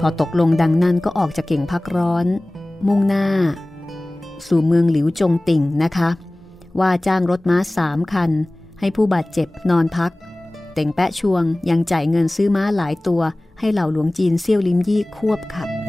พอตกลงดังนั้นก็ออกจากเก๋งพักร้อน มุ่งหน้า สู่เมืองหลิวจงติ่งนะคะ ว่าจ้างรถม้าสามคัน ให้ผู้บาดเจ็บนอนพัก เต่งแปะชวงยังจ่ายเงินซื้อม้าหลายตัว ให้เหล่าหลวงจีนเซี่ยวลิมยี่ควบขับ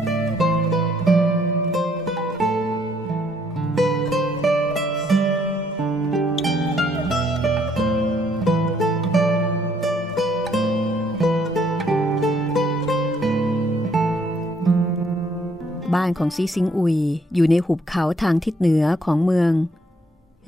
านของซีซิงอุยอยู่ในหุบเขาทางทิศเหนือของเมือง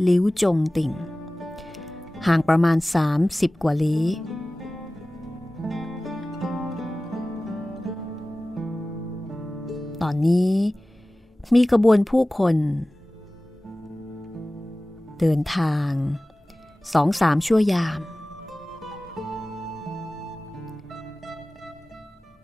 ลิ้วจงติ่ง ห่างประมาณ 30 กว่าลี้ ตอนนี้มีกระบวนผู้คน เดินทางสองสามชั่วยาม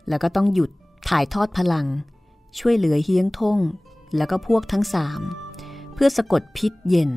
แล้วก็ต้องหยุดถ่ายทอดพลัง ช่วยเหลือเฮียงท่ง แล้วก็พวกทั้งสามเพื่อสะกดพิษเย็น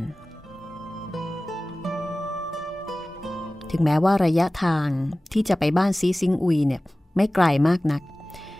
ถึงแม้ว่าระยะทางที่จะไปบ้านซีซิงอุยเนี่ยไม่ไกลมากนัก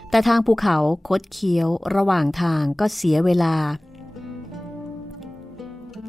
แต่ทางภูเขาคดเคี้ยวระหว่างทางก็เสียเวลา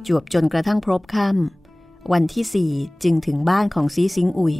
จวบจนกระทั่งพบค่ำวันที่สี่จึงถึงบ้านของซีซิงอุย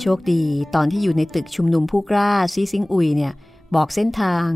โชคดีตอนที่อยู่ในตึกชุมนุมผู้กล้าซีซิงอุยเนี่ย บอกเส้นทาง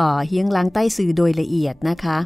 ต่อเฮียงลังใต้ซือโดยละเอียดนะคะ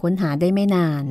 ค้นหาได้ไม่นาน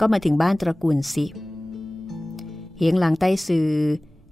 ก็มาถึงบ้านตระกูลสิ เฮียงลังใต้ซือ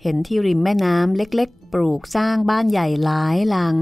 เห็นที่ริมแม่น้ำเล็กๆ ปลูกสร้างบ้านใหญ่หลายหลัง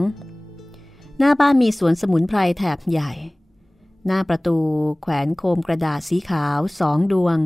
หน้าบ้านมีสวนสมุนไพรแถบใหญ่ หน้าประตูแขวนโคมกระดาษสีขาวสองดวง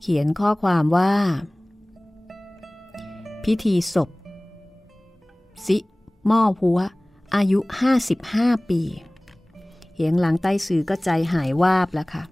เขียนข้อความว่า พิธีศพสิ หม้อหัว อายุ 55 ปี เหียงหลังใต้สื่อก็ใจหายวาบแล้วค่ะ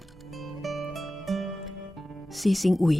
ซีซิงอุย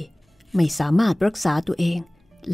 ไม่สามารถรักษาตัวเอง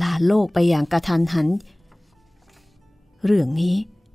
ลาโลกไปอย่างกระทันหัน เรื่องนี้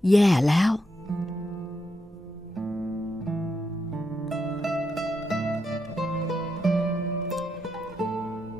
แย่แล้ว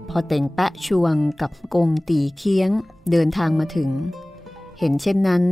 พอเต่งแปะชวงกับกงตีเคียงเดินทางมาถึง เห็นเช่นนั้น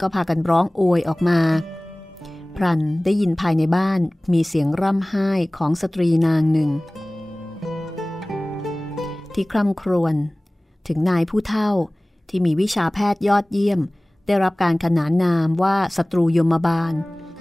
ก็พากันร้องโอยออกมา พรันได้ยินภายในบ้านมีเสียงร่ำไห้ของสตรีนางหนึ่ง ที่คร่ำครวญถึงนายผู้เฒ่าที่มีวิชาแพทย์ยอดเยี่ยม ได้รับการขนานนามว่าศัตรูยมบาล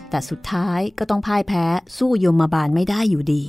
แต่สุดท้ายก็ต้องพ่ายแพ้สู้ยมบาลไม่ได้อยู่ดี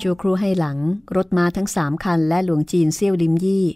ชูครูให้หลังรถม้าทั้งสามคันและหลวงจีนเซี่ยวลิมยี่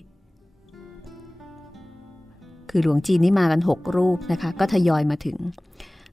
คือหลวงจีนนี่มากันหกรูปนะคะ ก็ทยอยมาถึง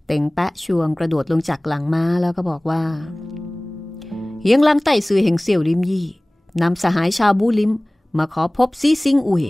เต่งแปะชวงกระโดดลงจากหลังม้าแล้วก็บอกว่าเฮียงลังไต้ซือแห่งเสี่ยวลิมยี่นำสหายชาวบูลิม มาขอพบซีซิงอุย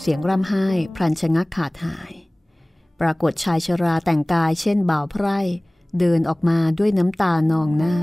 เสียงร่ำไห้พลันชะงักขาดหาย ปรากฏชายชราแต่งกายเช่นบ่าวไพร่ เดินออกมาด้วยน้ำตานองหน้า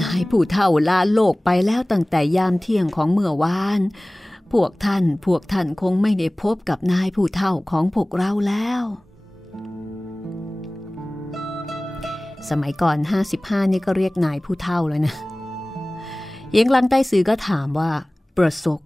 นายผู้เฒ่าลาโลกไปแล้วตั้งแต่ยามเที่ยงของเมื่อวาน พวกท่านพวกท่านคงไม่ได้พบกับนายผู้เฒ่าของพวกเราแล้ว สมัยก่อน 55 นี่ก็เรียกนายผู้เฒ่าเลยนะเยงลังใต้สื่อก็ถามว่า ประสบ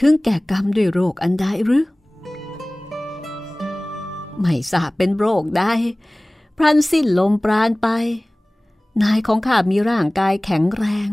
ถึงแก่กรรมด้วยโรคอันใดหรือ ไม่ทราบเป็นโรคได้พรันสิ้นลมปราณไป นายของข้ามีร่างกายแข็งแรง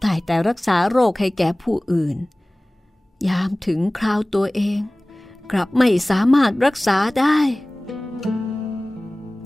แต่แต่รักษาโรคให้แก่ผู้อื่น ยามถึงคราวตัวเอง กลับไม่สามารถรักษาได้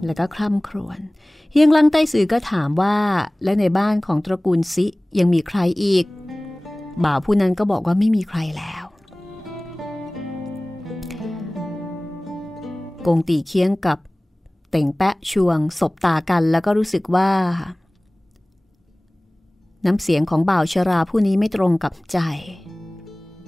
แล้วก็คล่ำครวญเฮียงลังใต้สื่อก็ถามว่า และในบ้านของตระกูลซิยังมีใครอีก บ่าวผู้นั้นก็บอกว่าไม่มีใครแล้ว กงตีเคียงกับ เต่งแปะชวง สบตากันแล้วก็รู้สึกว่า น้ำเสียงของบ่าวชราผู้นี้ไม่ตรงกับใจ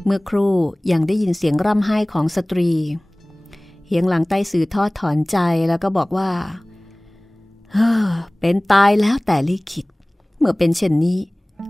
เมื่อครู่ยังได้ยินเสียงร่ำไห้ของสตรีเฮียงหลังใต้สื่อทอดถอนใจแล้วก็บอกว่าเฮ้อเป็นตายแล้วแต่ลิขิต เมื่อเป็นเช่นนี้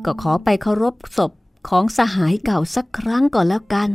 ก็ขอไปเคารพศพของสหายเก่าสักครั้งก่อนแล้วกัน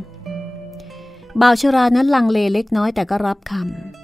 บ่าวชรานั้นลังเลเล็กน้อยแต่ก็รับคำ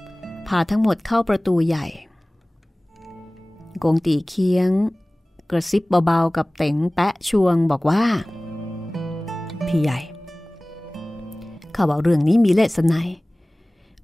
พาทั้งหมดเข้าประตูใหญ่ กงตีเคียง กระซิบเบาๆกับเต๋งแปะชวงบอกว่า พี่ใหญ่ข้าว่าเรื่องนี้มีเลสไน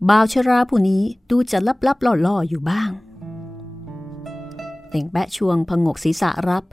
บ่าวชราผู้นี้ดูจะลับๆล่อๆอยู่บ้าง เต่งแปะชวงพงกศีรษะรับ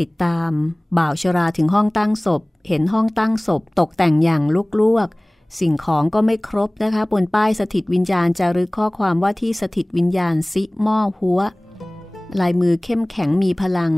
ติดตามบ่าวชราถึงห้องตั้งศพ เห็นห้องตั้งศพตกแต่งอย่างลุกลวก สิ่งของก็ไม่ครบนะคะ บนป้ายสถิตวิญญาณจะรึกข้อความว่าที่สถิตวิญญาณซิม้อหัว ลายมือเข้มแข็งมีพลัง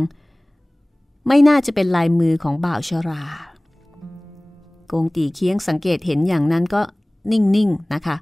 ไม่น่าจะเป็นลายมือของบ่าวชรา กงตีเคียงสังเกตเห็นอย่างนั้นก็นิ่งๆนนะคะ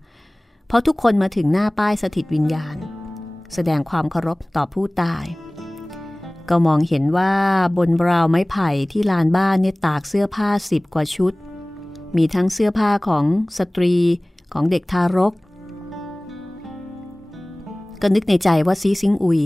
เพราะทุกคนมาถึงหน้าป้ายสถิตวิญญาณ แสดงความเคารพต่อผู้ตาย ก็มองเห็นว่าบนราวไม้ไผ่ที่ลานบ้านเนี่ยตากเสื้อผ้าสิบกว่าชุด มีทั้งเสื้อผ้าของสตรีของเด็กทารก ก็นึกในใจว่าซีซิงอุย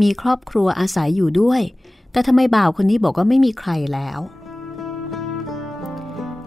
มีครอบครัวอาศัยอยู่ด้วย แต่ทำไมบ่าวคนนี้บอกว่าไม่มีใครแล้ว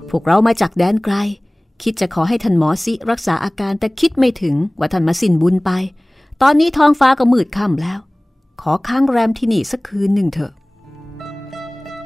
พวกเรามาจากแดนไกล คิดจะขอให้ท่านหมอซิรักษาอาการแต่คิดไม่ถึงว่าท่านมาสิ้นบุญไป ตอนนี้ท้องฟ้าก็มืดค่ำแล้ว ขอค้างแรมที่นี่สักคืนหนึ่งเถอะ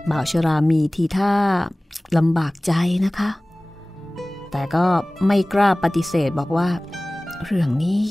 บ่าวชรามีทีท่า ลำบากใจนะคะ แต่ก็ไม่กล้าปฏิเสธบอกว่า เรื่องนี้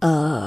เอ่อ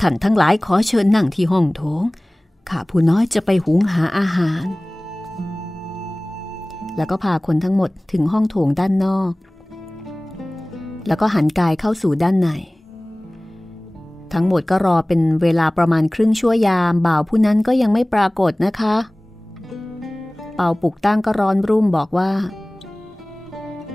ท่านทั้งหลายขอเชิญนั่งที่ห้องโถง ข้าผู้น้อยจะไปหุงหาอาหาร แล้วก็พาคนทั้งหมดถึงห้องโถงด้านนอก แล้วก็หันกายเข้าสู่ด้านในทั้งหมดก็รอเป็นเวลาประมาณครึ่งชั่วยามบ่าวผู้นั้นก็ยังไม่ปรากฏนะคะ เป่าปุกตั้งก็ร้อนรุ่มบอกว่า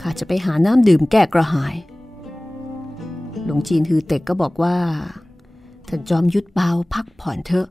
ข้าจะไปหาน้ำดื่มแก้กระหาย หลวงจีนฮือเต็กก็บอกว่า ท่านจอมยุทธเบาพักผ่อนเถอะ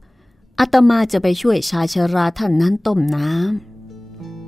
อาตมาจะไปช่วยชายชราท่านนั้นต้มน้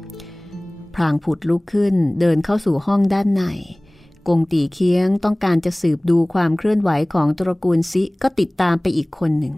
ำพรางผุดลุกขึ้นเดินเข้าสู่ห้องด้านในกงตีเคียงต้องการจะสืบดูความเคลื่อนไหวของตระกูลซิก็ติดตามไปอีกคนหนึ่ง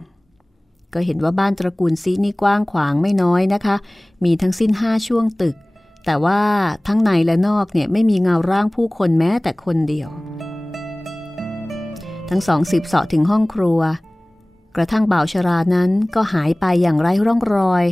ก็เห็นว่าบ้านตระกูลซินี่กว้างขวางไม่น้อยนะคะ มีทั้งสิ้นห้าช่วงตึก แต่ว่าทั้งในและนอกเนี่ยไม่มีเงาร่างผู้คนแม้แต่คนเดียว ทั้งสองสืบเสาะถึงห้องครัว กระทั่งบ่าวชรานั้นก็หายไปอย่างไร้ร่องรอย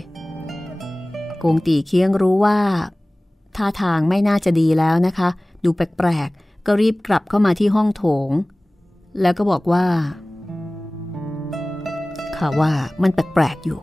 กงตีเคียงรู้ว่า ท่าทางไม่น่าจะดีแล้วนะคะ ดูแปลกก็รีบกลับเข้ามาที่ห้องโถง แล้วก็บอกว่า ข้าว่ามันแปลกๆอยู่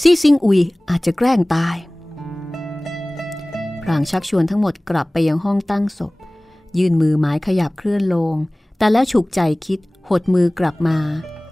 ซีซิงอุยอาจจะแกล้งตาย พรางชักชวนทั้งหมดกลับไปยังห้องตั้งศพ ยื่นมือหมายขยับเคลื่อนลง แต่แล้วฉุกใจคิดหดมือกลับมา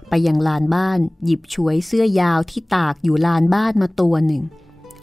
ไปยังลานบ้านหยิบฉวยเสื้อยาวที่ตากอยู่ลานบ้านมาตัวหนึ่ง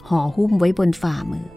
ห่อหุ้มไว้บนฝ่ามือ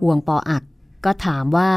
ห่วงปออักก็ถามว่า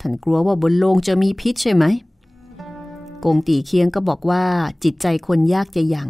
ท่านกลัวว่าบนโลงจะมีพิษใช่ไหมกงตีเคียงก็บอกว่าจิตใจคนยากจะยัง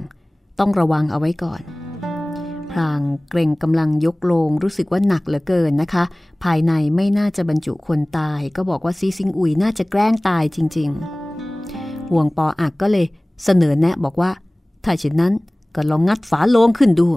ต้องระวังเอาไว้ก่อน พรางเกรงกำลังยกโลงรู้สึกว่าหนักเหลือเกินนะคะ ภายในไม่น่าจะบรรจุคนตาย ก็บอกว่าซีซิงอุยน่าจะแกล้งตายจริง ๆ ห่วงปออักก็เลยเสนอแนะบอกว่า ถ้าเช่นนั้นก็ลองงัดฝาโลงขึ้นดู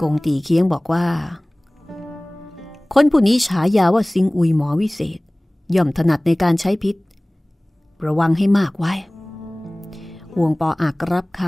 กงตีเคียงบอกว่า คนผู้นี้ฉายาว่าซิงอุยหมอวิเศษ ย่อมถนัดในการใช้พิษ ระวังให้มากไว้ ห่วงปออากรับค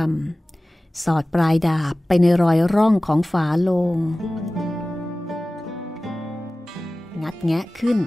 ำสอดปลายดาบไปในรอยร่องของฝาโลง งัดแงะขึ้น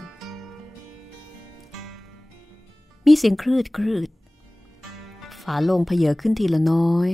มีเสียงครืดครืด ฝาโลงเพเยอขึ้นทีละน้อย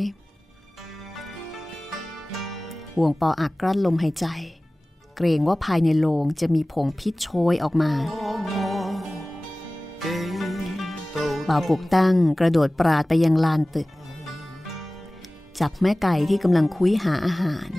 ห่วงปออักกลั้นลมหายใจ เกรงว่าภายในโลงจะมีผงพิษโชยออกมา บ่าวปุกตั้ง กระโดดปราดไปยังลานตึก จับแม่ไก่ที่กำลังคุยหาอาหาร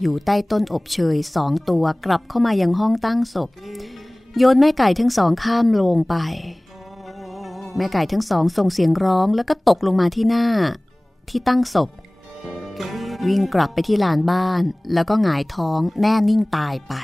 อยู่ใต้ต้นอบเชยสองตัวกลับเข้ามายังห้องตั้งศพ โยนแม่ไก่ทั้งสองข้ามลงไป แม่ไก่ทั้งสองส่งเสียงร้องแล้วก็ตกลงมาที่หน้า ที่ตั้งศพ วิ่งกลับไปที่ลานบ้าน แล้วก็หงายท้องแน่นิ่งตายไป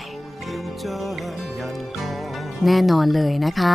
แน่นอนเลยนะคะ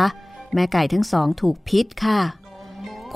แม่ไก่ทั้งสองถูกพิษค่ะ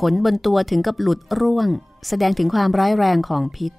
ขนบนตัวถึงกับหลุดร่วง แสดงถึงความร้ายแรงของพิษ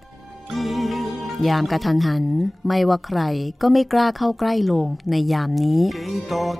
ยามกระทันหันไม่ว่าใครก็ไม่กล้าเข้าใกล้โลงในยามนี้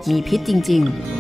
มีพิษจริง ๆ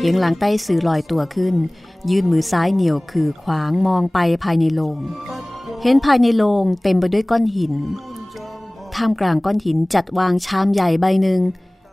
เยียงหลังใต้สื่อลอยตัวขึ้น ยื่นมือซ้ายเหนียวคือขวางมองไปภายในโลง เห็นภายในโลงเต็มไปด้วยก้อนหิน ท่ามกลางก้อนหินจัดวางชามใหญ่ใบหนึ่ง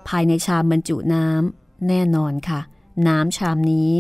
ภายในชามบรรจุน้ำแน่นอนค่ะ น้ำชามนี้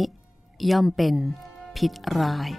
ย่อมเป็นพิษร้าย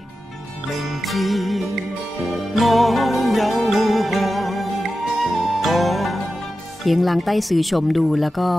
เพียงหลังใต้สื่อชมดูแล้วก็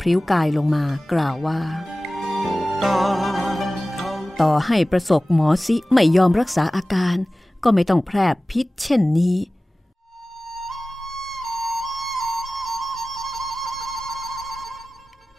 พริ้วกายลงมากล่าวว่า ต่อให้ประสบหมอซิไม่ยอมรักษาอาการ ก็ไม่ต้องแพร่พิษเช่นนี้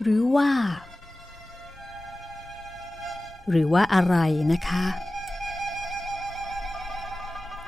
หรือว่า หรือว่าอะไรนะคะ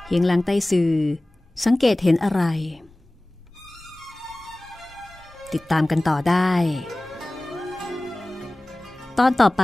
เฮียงหลังใต้สื่อสังเกตเห็นอะไร ติดตามกันต่อได้ ตอนต่อไป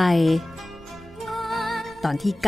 ตอนที่ 95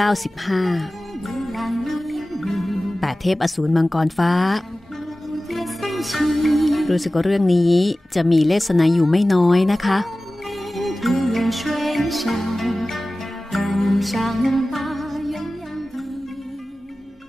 แปดเทพอสูรมังกรฟ้า รู้สึกว่าเรื่องนี้จะมีเลสนาอยู่ไม่น้อยนะคะ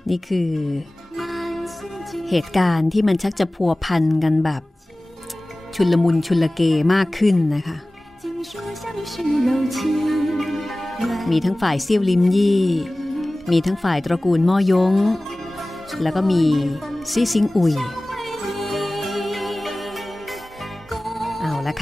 นี่คือ เหตุการณ์ที่มันชักจะพัวพันกันแบบ ชุลมุนชุลเกมากขึ้นนะคะ มีทั้งฝ่ายเซี่ยวลิมยี่ มีทั้งฝ่ายตระกูลม่อยง แล้วก็มีซีซิงอุย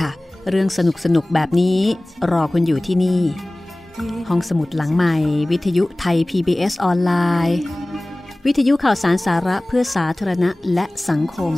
ค่ะ เรื่องสนุกสนุกแบบนี้รอคุณอยู่ที่นี่ ห้องสมุดหลังใหม่ วิทยุไทย PBS ออนไลน์ วิทยุข่าวสารสาระเพื่อสาธารณะและสังคม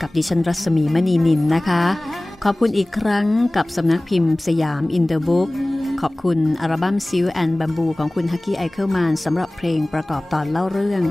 กับดิฉันรัศมีมณีนินนะคะ ขอบคุณอีกครั้งกับสำนักพิมพ์สยามอินเตอร์บุ๊กขอบคุณอัลบั้ม Silk and Bamboo ของคุณฮักกี้ไอเคิลมานน์สำหรับเพลงประกอบตอนเล่าเรื่อง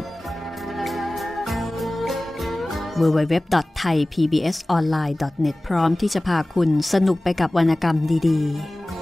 www.thaipbsonline.net พร้อมที่จะพาคุณสนุกไปกับวรรณกรรมดี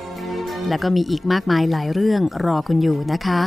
ๆ แล้วก็มีอีกมากมายหลายเรื่องรอคุณอยู่นะคะ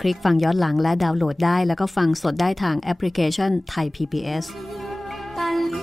คลิกฟังย้อนหลังและดาวน์โหลดได้ แล้วก็ฟังสดได้ทางแอปพลิเคชันไทย PBS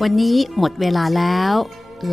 วันนี้หมดเวลาแล้ว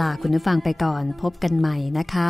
ลาคุณผู้ฟังไปก่อนพบกันใหม่นะคะ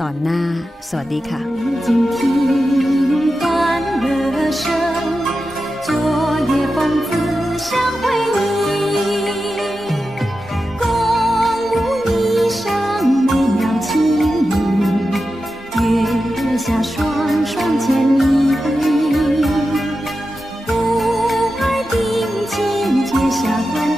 ตอนหน้า สวัสดีค่ะ 昨夜风子 相会你，共舞霓裳美妙情意，月下